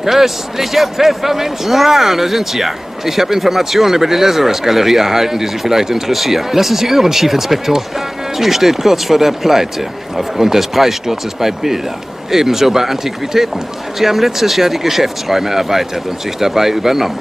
Köstliche Pfefferminzstangen! Ah, da sind Sie ja. Ich habe Informationen über die Lazarus-Galerie erhalten, die Sie vielleicht interessieren. Lassen Sie hören, Chief Inspektor. Sie steht kurz vor der Pleite, aufgrund des Preissturzes bei Bilder. Ebenso bei Antiquitäten. Sie haben letztes Jahr die Geschäftsräume erweitert und sich dabei übernommen.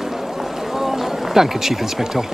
Danke, Chief Inspektor.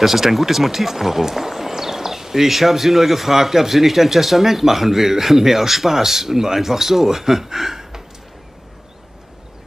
Das ist ein gutes Motiv, Poirot. Ich habe sie nur gefragt, ob sie nicht ein Testament machen will. Mehr aus Spaß, nur einfach so.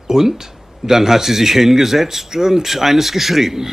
Und? Dann hat sie sich hingesetzt und eines geschrieben.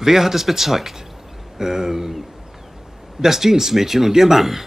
Wer hat es bezeugt? Ähm, das Dienstmädchen und ihr Mann.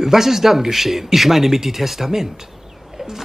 Was ist dann geschehen? Ich meine mit dem Testament.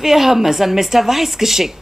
Wir haben es an Mr. Weiss geschickt.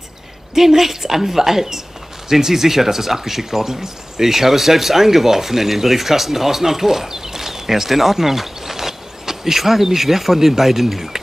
Den Rechtsanwalt. Sind Sie sicher, dass es abgeschickt worden ist? Ich habe es selbst eingeworfen in den Briefkasten draußen am Tor. Er ist in Ordnung. Ich frage mich, wer von den beiden lügt.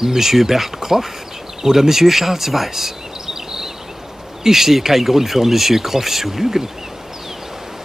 Monsieur Bert Croft oder Monsieur Charles Weiss? Ich sehe keinen Grund für Monsieur Croft zu lügen.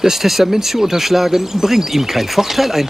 Das Testament zu unterschlagen bringt ihm keinen Vorteil ein.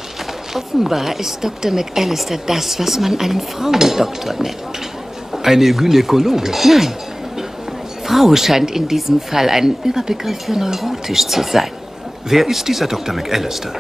Offenbar ist Dr. McAllister das, was man einen Frauendoktor nennt. Eine Gynäkologe. Nein. Frau scheint in diesem Fall ein Überbegriff für neurotisch zu sein. Wer ist dieser Dr. McAllister?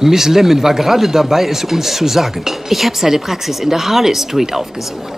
Miss Lemon war gerade dabei, es uns zu sagen. Ich habe seine Praxis in der Harley Street aufgesucht.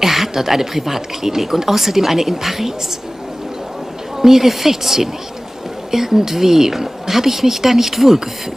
Er hat dort eine Privatklinik und außerdem eine in Paris. Mir gefällt sie nicht. Irgendwie habe ich mich da nicht wohlgefühlt.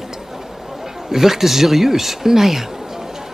Wirkt es seriös? Naja,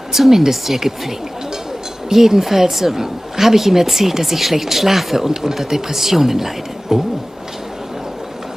zumindest sehr gepflegt. Jedenfalls ähm, habe ich ihm erzählt, dass ich schlecht schlafe und unter Depressionen leide. Oh.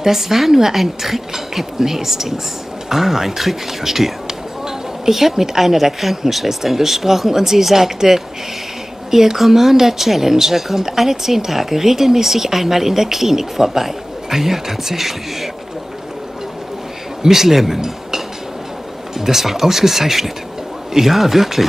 Das war nur ein Trick, Captain Hastings. Ah, ein Trick, ich verstehe. Ich habe mit einer der Krankenschwestern gesprochen und sie sagte, Ihr Commander Challenger kommt alle zehn Tage regelmäßig einmal in der Klinik vorbei. Ah ja, tatsächlich. Miss Lemon, das war ausgezeichnet. Ja, wirklich.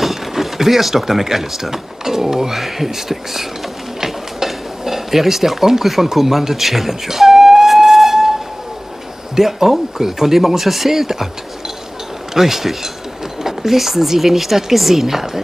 Wer ist Dr. McAllister? Oh, Hastings. Er ist der Onkel von Commander Challenger. Der Onkel, von dem er uns erzählt hat. Richtig. Wissen Sie, wen ich dort gesehen habe?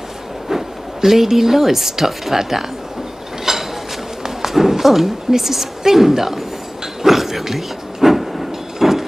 Lady Lowestoft war da. Und Mrs. Bindorf. Ach, wirklich?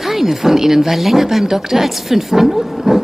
Keine von ihnen war länger beim Doktor als fünf Minuten.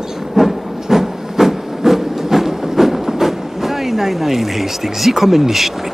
Nein, nein, nein, Hastings, Sie kommen nicht mit.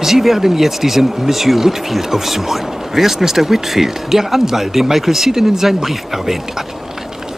Sie werden jetzt diesen Monsieur Whitfield aufsuchen. Wer ist Mr. Whitfield? Der Anwalt, den Michael Seaton in seinem Brief erwähnt hat.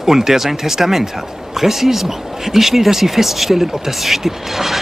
Und der sein Testament hat. Präzisement. Ich will, dass Sie feststellen, ob das stimmt.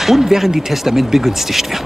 Und während die Testament begünstigt wird.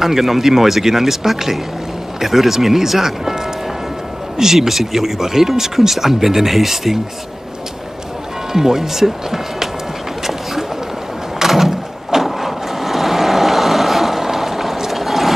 Angenommen, die Mäuse gehen an Miss Buckley. Er würde es mir nie sagen. Sie müssen Ihre Überredungskunst anwenden, Hastings. Mäuse?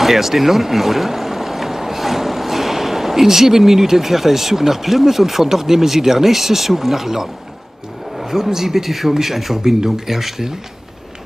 Er ist in London, oder? In sieben Minuten fährt ein Zug nach Plymouth und von dort nehmen Sie der nächste Zug nach London. Würden Sie bitte für mich eine Verbindung erstellen?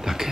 Danke.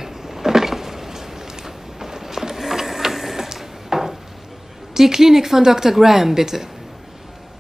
Die Klinik von Dr. Graham, bitte.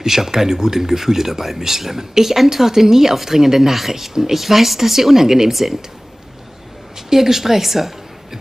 Ich habe keine guten Gefühle dabei, Miss Lemon. Ich antworte nie auf dringende Nachrichten. Ich weiß, dass sie unangenehm sind. Ihr Gespräch, Sir.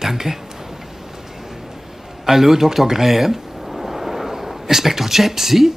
Danke. Hallo, Dr. Graham? Inspektor Jepp, Sie?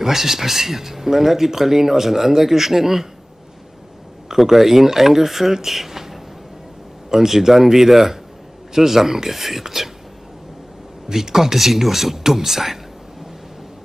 Was ist passiert? Man hat die Pralinen auseinandergeschnitten, Kokain eingefüllt und sie dann wieder zusammengefügt. Wie konnte sie nur so dumm sein?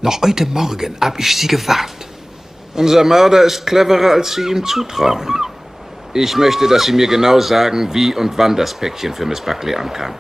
Noch heute Morgen habe ich sie gewarnt. Unser Mörder ist cleverer, als Sie ihm zutrauen. Ich möchte, dass Sie mir genau sagen, wie und wann das Päckchen für Miss Buckley ankam.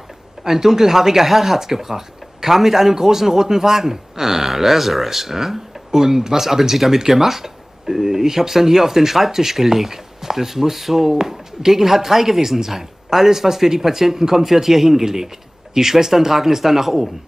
Ein dunkelhaariger Herr hat's gebracht. Kam mit einem großen roten Wagen. Ah, Lazarus, äh? Und was haben Sie damit gemacht? Ich hab's dann hier auf den Schreibtisch gelegt. Das muss so gegen halb drei gewesen sein. Alles, was für die Patienten kommt, wird hier hingelegt. Die Schwestern tragen es dann nach oben.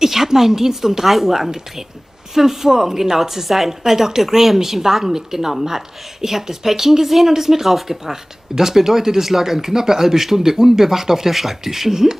Ich habe meinen Dienst um 3 Uhr angetreten. Fünf vor, um genau zu sein, weil Dr. Graham mich im Wagen mitgenommen hat. Ich habe das Päckchen gesehen und es mit raufgebracht. Das bedeutet, es lag eine knappe halbe Stunde unbewacht auf der Schreibtisch. Mhm.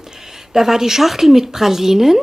Da war die Schachtel mit Pralinen,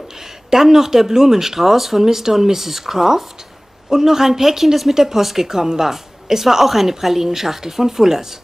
dann noch der Blumenstrauß von Mr. und Mrs. Croft und noch ein Päckchen, das mit der Post gekommen war. Es war auch eine Pralinenschachtel von Fullers.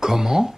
Comment?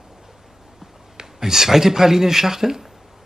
Eine zweite Pralinenschachtel?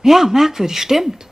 Ja, merkwürdig, stimmt.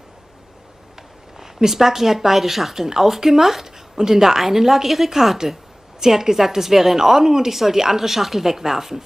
Miss Buckley hat beide Schachteln aufgemacht und in der einen lag ihre Karte. Sie hat gesagt, es wäre in Ordnung und ich soll die andere Schachtel wegwerfen.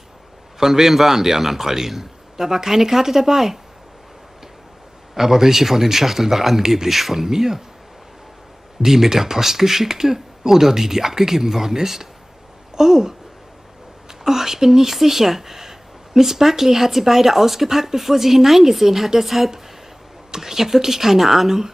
Von wem waren die anderen Pralinen? Da war keine Karte dabei. Aber welche von den Schachteln war angeblich von mir? Die mit der Post geschickte oder die, die abgegeben worden ist? Oh. Oh, ich bin nicht sicher. Miss Buckley hat sie beide ausgepackt, bevor sie hineingesehen hat. Deshalb. Ich habe wirklich keine Ahnung.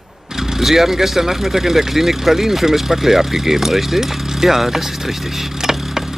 Sie haben gestern Nachmittag in der Klinik Pralinen für Miss Buckley abgegeben, richtig? Ja, das ist richtig.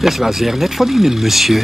Das war sehr nett von Ihnen, Monsieur.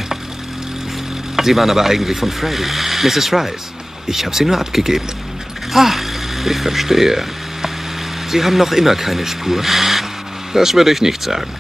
Sie waren aber eigentlich von Freddy. Mrs. Rice. Ich habe sie nur abgegeben. Ah, ich verstehe. Sie haben noch immer keine Spur? Das würde ich nicht sagen.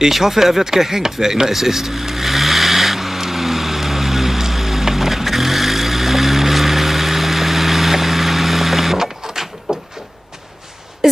Ich hoffe, er wird gehängt, wer immer es ist.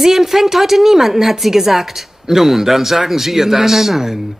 Sie empfängt heute niemanden, hat sie gesagt. Nun, dann sagen Sie ihr das. Nein, nein, nein.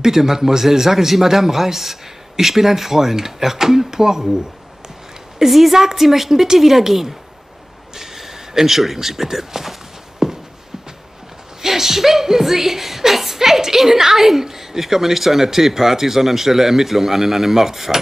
Bitte, Mademoiselle, sagen Sie Madame Reiss, ich bin ein Freund, Hercule Poirot. Sie sagt, Sie möchten bitte wieder gehen. Entschuldigen Sie bitte. Verschwinden Sie! Was fällt Ihnen ein? Ich komme nicht zu einer Teeparty, sondern stelle Ermittlungen an in einem Mordfall.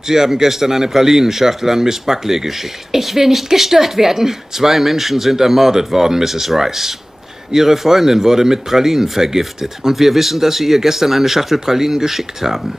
Sie haben gestern eine Pralinenschachtel an Miss Buckley geschickt. Ich will nicht gestört werden. Zwei Menschen sind ermordet worden, Mrs. Rice. Ihre Freundin wurde mit Pralinen vergiftet. Und wir wissen, dass Sie ihr gestern eine Schachtel Pralinen geschickt haben.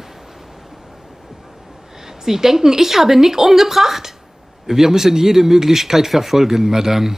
Sie denken, ich habe Nick umgebracht? Wir müssen jede Möglichkeit verfolgen, Madame.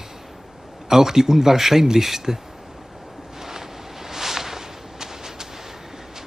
Auch die unwahrscheinlichste.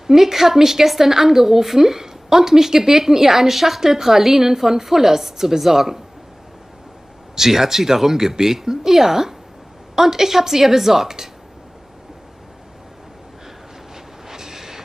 Nick hat mich gestern angerufen und mich gebeten, ihr eine Schachtel Pralinen von Fullers zu besorgen. Sie hat Sie darum gebeten? Ja, und ich habe sie ihr besorgt.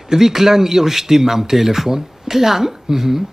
Wie klang Ihre Stimme am Telefon? Klang? Mhm.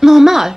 Normal.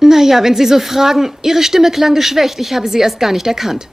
Naja, wenn Sie so fragen, Ihre Stimme klang geschwächt. Ich habe sie erst gar nicht erkannt.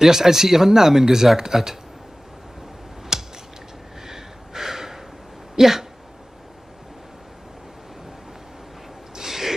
Erst als sie Ihren Namen gesagt hat. Ja.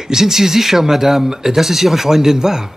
Sind Sie sicher, Madame, dass es Ihre Freundin war?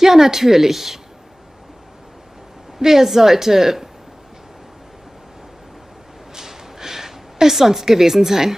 Ja, natürlich. Wer sollte es sonst gewesen sein?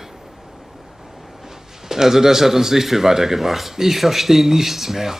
Also das hat uns nicht viel weitergebracht. Ich verstehe nichts mehr.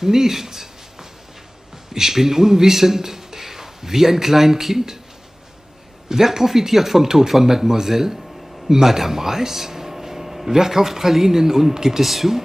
Nichts. Ich bin unwissend, wie ein Kleinkind. Wer profitiert vom Tod von Mademoiselle? Madame Reiss? Wer kauft Pralinen und gibt es zu?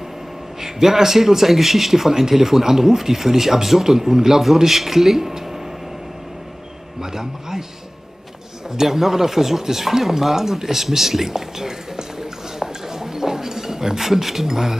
Wer erzählt uns eine Geschichte von einem Telefonanruf, die völlig absurd und unglaubwürdig klingt? Madame Reiss. Der Mörder versucht es viermal und es misslingt. Beim fünften Mal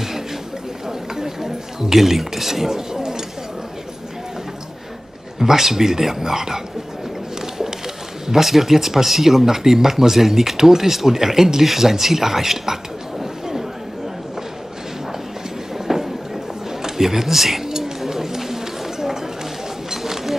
gelingt es ihm. Was will der Mörder? Was wird jetzt passieren, nachdem Mademoiselle Nick tot ist und er endlich sein Ziel erreicht hat? Wir werden sehen.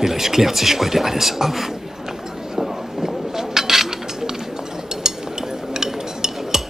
Vielleicht klärt sich heute alles auf.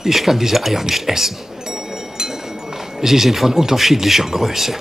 Ich kann diese Eier nicht essen. Sie sind von unterschiedlicher Größe.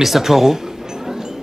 Mr. Poirot?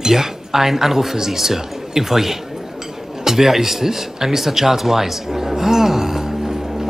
Ja? Ein Anruf für Sie, Sir. Im Foyer. Wer ist es? Ein Mr. Charles Wise. Ah,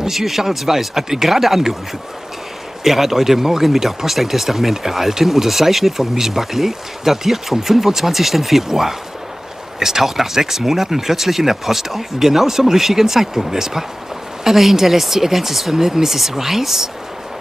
Monsieur Charles Weiss hat gerade angerufen. Er hat heute Morgen mit der Post ein Testament erhalten, unterzeichnet von Miss Buckley, datiert vom 25. Februar. Es taucht nach sechs Monaten plötzlich in der Post auf? Genau zum richtigen Zeitpunkt, Vespa. Aber hinterlässt sie ihr ganzes Vermögen Mrs. Rice?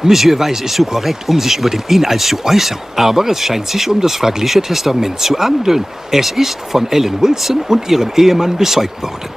Monsieur Weiss ist zu korrekt, um sich über den Inhalt zu äußern. Aber es scheint sich um das fragliche Testament zu handeln. Es ist von Ellen Wilson und ihrem Ehemann besäugt worden.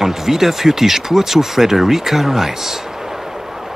Und wieder führt die Spur zu Frederica Rice.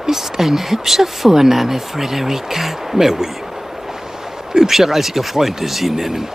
Ist ein hübscher Vorname, Frederica. Mary. Hübscher als ihr Freunde sie nennen.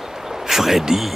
Freddy.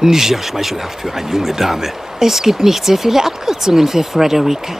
Nicht sehr schmeichelhaft für eine junge Dame. Es gibt nicht sehr viele Abkürzungen für Frederica.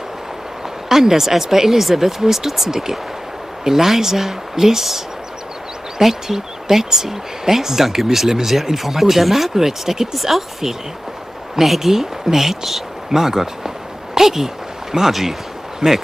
Anders als bei Elizabeth, wo es Dutzende gibt. Eliza, Liz, Betty, Betsy, Bess. Danke, Miss Lemme, sehr informativ. Oder Margaret, da gibt es auch viele. Maggie, Madge, Margot, Peggy. Margie, Meg,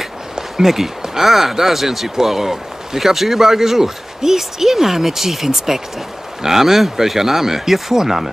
Maggie. Ah, da sind Sie, Poirot. Ich habe Sie überall gesucht. Wie ist Ihr Name, Chief Inspector? Name? Welcher Name? Ihr Vorname?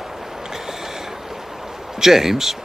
James.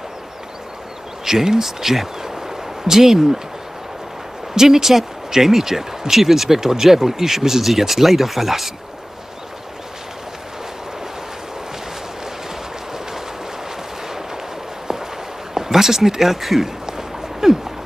James Jebb. Jim. Jimmy Chap. Jamie Jebb. Chief Inspector Jebb und ich müssen Sie jetzt leider verlassen. Was ist mit Hercule?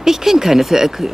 Ich kenne keine für Hercule.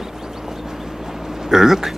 Irk?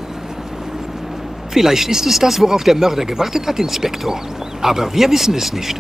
Vielleicht ist es das, worauf der Mörder gewartet hat, Inspektor. Aber wir wissen es nicht.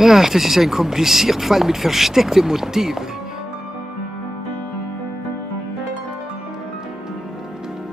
Ach, das ist ein komplizierter Fall mit versteckten Motiven.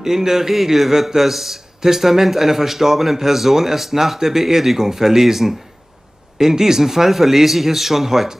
In der Regel wird das Testament einer verstorbenen Person erst nach der Beerdigung verlesen. In diesem Fall verlese ich es schon heute.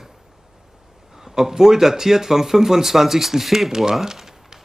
Obwohl datiert vom 25. Februar,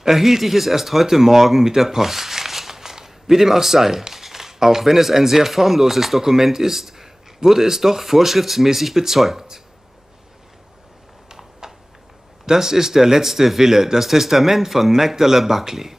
erhielt ich es erst heute Morgen mit der Post. Wie dem auch sei, auch wenn es ein sehr formloses Dokument ist, wurde es doch vorschriftsmäßig bezeugt. Das ist der letzte Wille, das Testament von Magdala Buckley.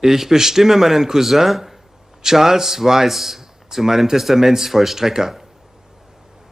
Ich bestimme meinen Cousin Charles Weiss zu meinem Testamentsvollstrecker.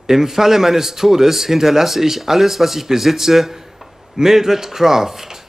Im Falle meines Todes hinterlasse ich alles, was ich besitze, Mildred Croft,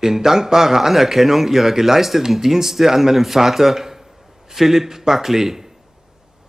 in dankbarer Anerkennung ihrer geleisteten Dienste an meinem Vater Philip Buckley,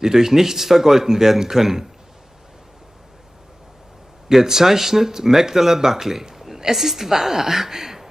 die durch nichts vergolten werden können. Gezeichnet Magdala Buckley. Es ist wahr.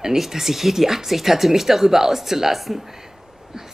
Nicht, dass ich je die Absicht hatte, mich darüber auszulassen.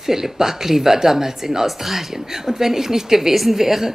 Philip Buckley war damals in Australien. Und wenn ich nicht gewesen wäre.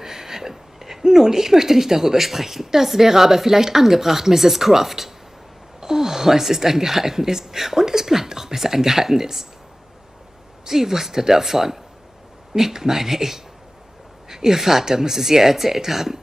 Nun, ich möchte nicht darüber sprechen. Das wäre aber vielleicht angebracht, Mrs. Croft. Oh, es ist ein Geheimnis. Und es bleibt auch besser ein Geheimnis. Sie wusste davon. Nick, meine ich. Ihr Vater muss es ihr erzählt haben.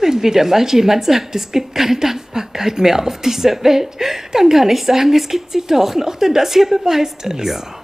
Wenn wieder mal jemand sagt, es gibt keine Dankbarkeit mehr auf dieser Welt, dann kann ich sagen, es gibt sie doch noch, denn das hier beweist es. Ja.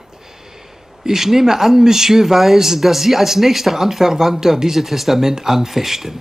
Ich nehme an, Monsieur Weiss, dass Sie als nächster Anverwandter dieses Testament anfechten.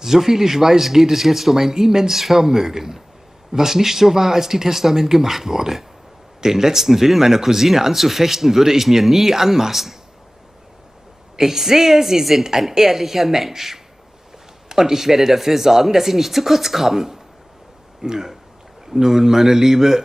Soviel ich weiß, geht es jetzt um ein immens Vermögen, was nicht so war, als die Testament gemacht wurde. Den letzten Willen meiner Cousine anzufechten, würde ich mir nie anmaßen. Ich sehe, Sie sind ein ehrlicher Mensch. Und ich werde dafür sorgen, dass Sie nicht zu kurz kommen. Nun, meine Liebe,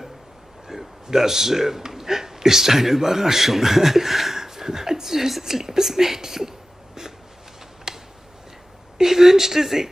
das äh, ist eine Überraschung. Ein süßes, liebes Mädchen. Ich wünschte, sie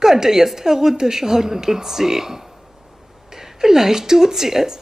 könnte jetzt herunterschauen und uns sehen. Vielleicht tut sie es.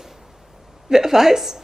Wer weiß?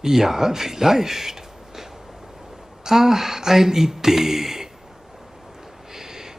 Ja, vielleicht. Ah, eine Idee.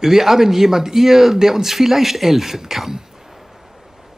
Wir haben jemand hier, der uns vielleicht helfen kann.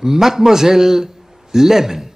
Mademoiselle Lemon.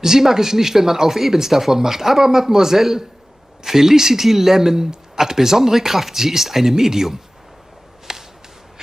Sie mag es nicht, wenn man auf Ebens davon macht, aber Mademoiselle Felicity Lemon hat besondere Kraft. Sie ist eine Medium.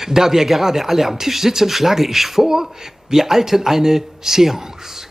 Da wir gerade alle am Tisch sitzen, schlage ich vor, wir halten eine Seance.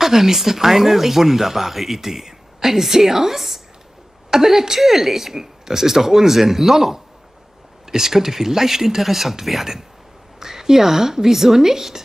Aber Mr. Poirot, Eine ich... wunderbare Idee. Eine Seance? Aber natürlich. Das ist doch Unsinn. No, no. Es könnte vielleicht interessant werden. Ja, wieso nicht?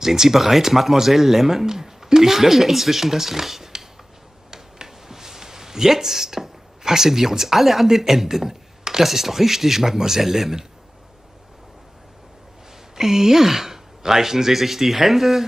Sind Sie bereit, Mademoiselle Lemon? Ich Nein, lösche ich- inzwischen das Licht. Jetzt fassen wir uns alle an den Enden. Das ist doch richtig, Mademoiselle Lemon. Ja. Reichen Sie sich die Hände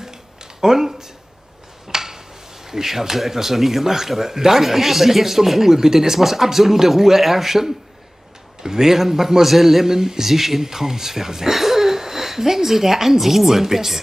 und... Ich habe so etwas noch nie gemacht, aber... Darf ich Sie jetzt um Ruhe bitten? Es muss absolute Ruhe herrschen. Während Mademoiselle Lemon sich in Trance versetzt. Wenn Sie der Ansicht Ruhe, sind, bitte. dass...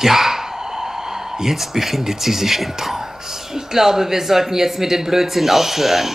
Ja, jetzt befindet sie sich in Trance. Ich glaube, wir sollten jetzt mit dem Blödsinn aufhören.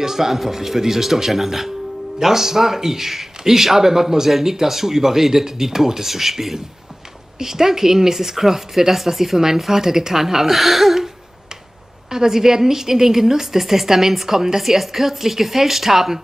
Wer ist verantwortlich für dieses Durcheinander? Das war ich. Ich habe Mademoiselle Nick dazu überredet, die Tote zu spielen. Ich danke Ihnen, Mrs. Croft, für das, was Sie für meinen Vater getan haben. Aber Sie werden nicht in den Genuss des Testaments kommen, das Sie erst kürzlich gefälscht haben.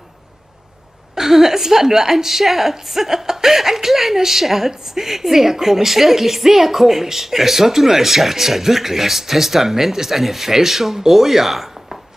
Es war nur ein Scherz. Ein kleiner Scherz. Sehr komisch, wirklich sehr komisch. Es sollte nur ein Scherz sein, wirklich. Das Testament ist eine Fälschung? Oh ja.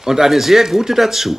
Und eine sehr gute dazu.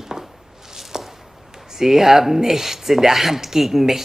Sie haben nichts in der Hand gegen mich.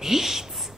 Nichts?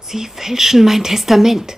Sie fälschen mein Testament.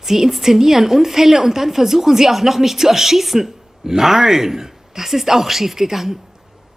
Sie inszenieren Unfälle und dann versuchen Sie auch noch, mich zu erschießen. Nein! Das ist auch schiefgegangen.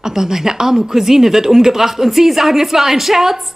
Aber meine arme Cousine wird umgebracht und Sie sagen, es war ein Scherz?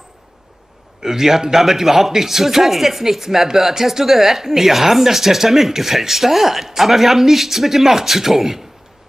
Wir hatten damit überhaupt nichts zu Du tun. sagst jetzt nichts mehr, Bert. Hast du gehört? Nichts. Wir haben das Testament gefälscht. Bert! Aber wir haben nichts mit dem Mord zu tun.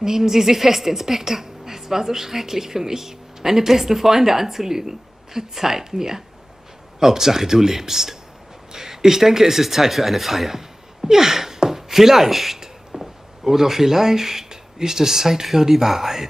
Nehmen Sie sie fest, Inspektor. Es war so schrecklich für mich, meine besten Freunde anzulügen. Verzeiht mir. Hauptsache, du lebst. Ich denke, es ist Zeit für eine Feier. Ja. Vielleicht. Oder vielleicht ist es Zeit für die Wahrheit.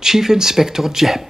Chief Inspector Jebb.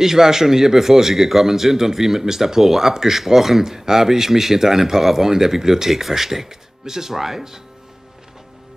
Ich war schon hier, bevor Sie gekommen sind, und wie mit Mr. Poro abgesprochen, habe ich mich hinter einem Paravent in der Bibliothek versteckt. Mrs. Rice?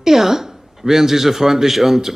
Ja, Wären Sie so freundlich und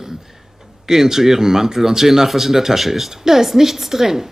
gehen zu Ihrem Mantel und sehen nach, was in der Tasche ist. da ist nichts drin.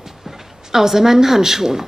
Außer meinen Handschuhen.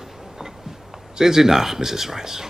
Sehen Sie nach, Mrs. Rice.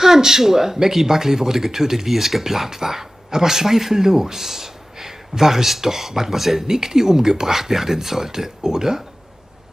Handschuhe. Maggie Buckley wurde getötet, wie es geplant war. Aber zweifellos war es doch Mademoiselle Nick, die umgebracht werden sollte, oder?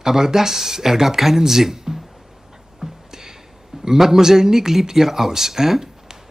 Aber das ergab keinen Sinn. Mademoiselle Nick liebt ihr aus, äh?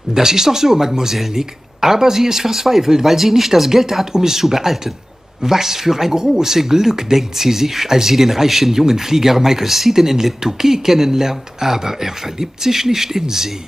Das ist doch so, Mademoiselle Nick. Aber sie ist verzweifelt, weil sie nicht das Geld hat, um es zu behalten. Was für ein großes Glück, denkt sie sich, als sie den reichen jungen Flieger Michael Seaton in Le Touquet kennenlernt. Aber er verliebt sich nicht in sie.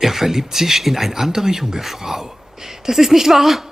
Er verliebt sich in eine andere junge Frau. Das ist nicht wahr.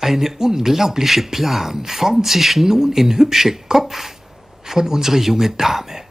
Eine unglaubliche Plan formt sich nun in hübsche Kopf von unserer junge Dame.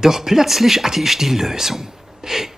Doch plötzlich hatte ich die Lösung.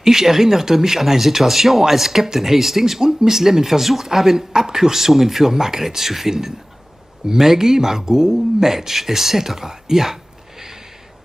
Ich erinnerte mich an eine Situation, als Captain Hastings und Miss Lemon versucht haben, Abkürzungen für Margaret zu finden. Maggie, Margot, Madge, etc. Ja.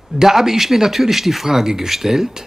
Da habe ich mir natürlich die Frage gestellt,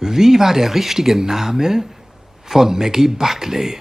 wie war der richtige Name von Maggie Buckley?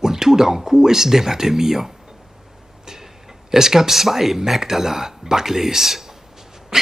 Und coup, es dämmerte mir. Es gab zwei Magdala Buckleys.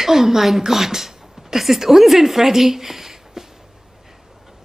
Oh mein Gott. Das ist Unsinn, Freddy.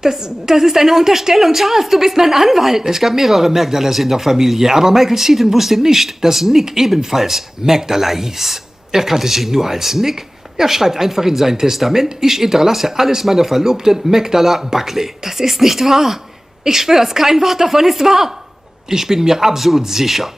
Das, das ist eine Unterstellung. Charles, du bist mein Anwalt. Es gab mehrere Magdalas in der Familie, aber Michael Seaton wusste nicht, dass Nick ebenfalls Magdala hieß. Er kannte sie nur als Nick. Er schreibt einfach in sein Testament, ich hinterlasse alles meiner Verlobten Magdala Buckley. Das ist nicht wahr. Ich schwör's, kein Wort davon ist wahr. Ich bin mir absolut sicher.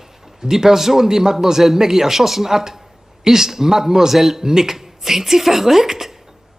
Die Person, die Mademoiselle Maggie erschossen hat, ist Mademoiselle Nick. Sind Sie verrückt?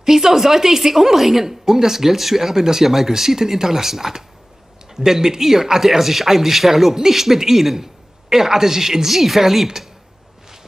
Wieso sollte ich sie umbringen? Um das Geld zu erben, das ihr Michael Seaton hinterlassen hat. Denn mit ihr hatte er sich heimlich verlobt, nicht mit Ihnen. Er hatte sich in Sie verliebt.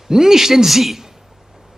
Nicht in Sie.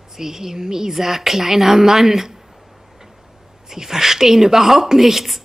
Sie mieser kleiner Mann. Sie verstehen überhaupt nichts.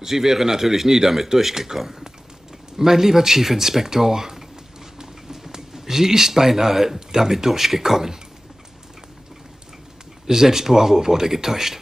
Sie wäre natürlich nie damit durchgekommen. Mein lieber Chief Inspector, sie ist beinahe damit durchgekommen. Selbst Poirot wurde getäuscht.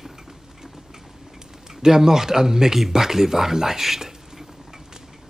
Der Mord an Maggie Buckley war leicht.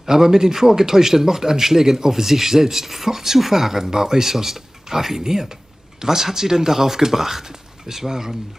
Aber mit den vorgetäuschten Mordanschlägen auf sich selbst fortzufahren, war äußerst raffiniert. Was hat sie denn darauf gebracht? Es waren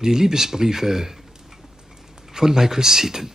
die Liebesbriefe von Michael Seaton.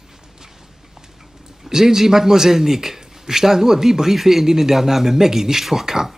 Sehen Sie, Mademoiselle Nick, stahl nur die Briefe, in denen der Name Maggie nicht vorkam.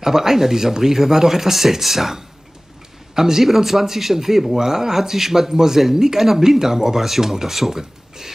Aber einer dieser Briefe war doch etwas seltsam. Am 27. Februar hat sich Mademoiselle Nick einer Blinddarmoperation unterzogen.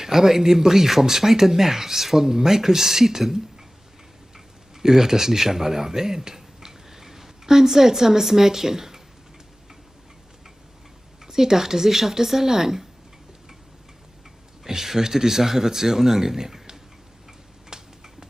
Aber in dem Brief vom 2. März von Michael Seaton wird das nicht einmal erwähnt. Ein seltsames Mädchen. Sie dachte, sie schafft es allein. Ich fürchte, die Sache wird sehr unangenehm.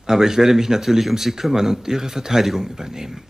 Aber ich werde mich natürlich um Sie kümmern und Ihre Verteidigung übernehmen.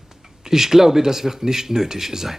Ich glaube, das wird nicht nötig sein.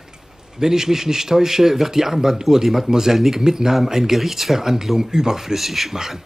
Wenn ich mich nicht täusche, wird die Armbanduhr, die Mademoiselle Nick mitnahm, eine Gerichtsverhandlung überflüssig machen.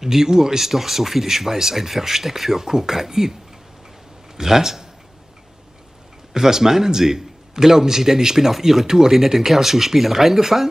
Die Uhr ist doch, soviel ich weiß, ein Versteck für Kokain. Was? Was meinen Sie? Glauben Sie denn, ich bin auf Ihre Tour, den netten Kerl zu spielen, reingefallen?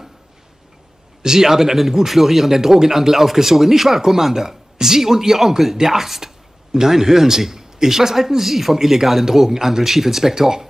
Sie haben einen gut florierenden Drogenhandel aufgesogen, nicht wahr, Commander? Sie und Ihr Onkel, der Arzt. Nein, hören Sie. Ich. Was halten Sie vom illegalen Drogenhandel, Chief Inspector?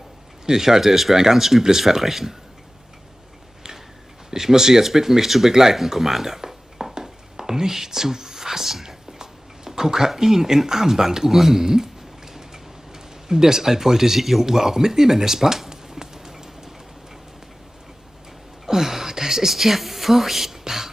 Ich halte es für ein ganz übles Verbrechen. Ich muss Sie jetzt bitten, mich zu begleiten, Commander. Nicht zu fassen. Kokain in Armbanduhren. Mhm. Deshalb wollte sie ihre Uhr auch mitnehmen, n'est-ce pas? Oh, das ist ja furchtbar.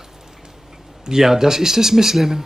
Ja, das ist es, Miss Lemon.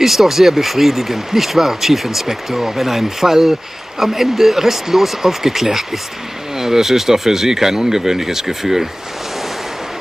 Ist doch sehr befriedigend, nicht wahr, Chief Inspector, wenn ein Fall am Ende restlos aufgeklärt ist. Ja, das ist doch für Sie kein ungewöhnliches Gefühl.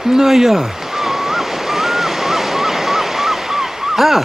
Naja. Ah,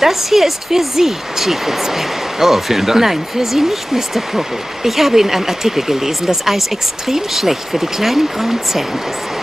Das hier ist für Sie, Chief Inspector. Oh, vielen Dank. Nein, für Sie nicht, Mr. Poirot. Ich habe in einem Artikel gelesen, dass Eis extrem schlecht für die kleinen grauen Zellen ist.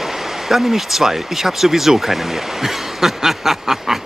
Dann nehme ich zwei. Ich habe sowieso keine mehr.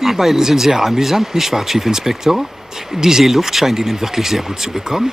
die beiden sind sehr amüsant, nicht wahr, Chief Inspector? Die Seeluft scheint Ihnen wirklich sehr gut zu bekommen.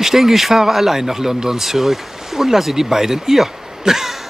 Ich denke, ich fahre allein nach London zurück und lasse die beiden ihr.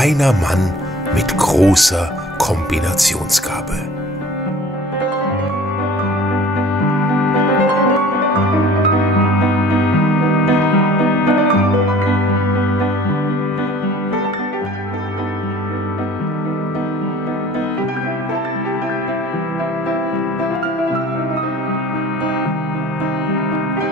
kleiner Mann mit großer Kombinationsgabe.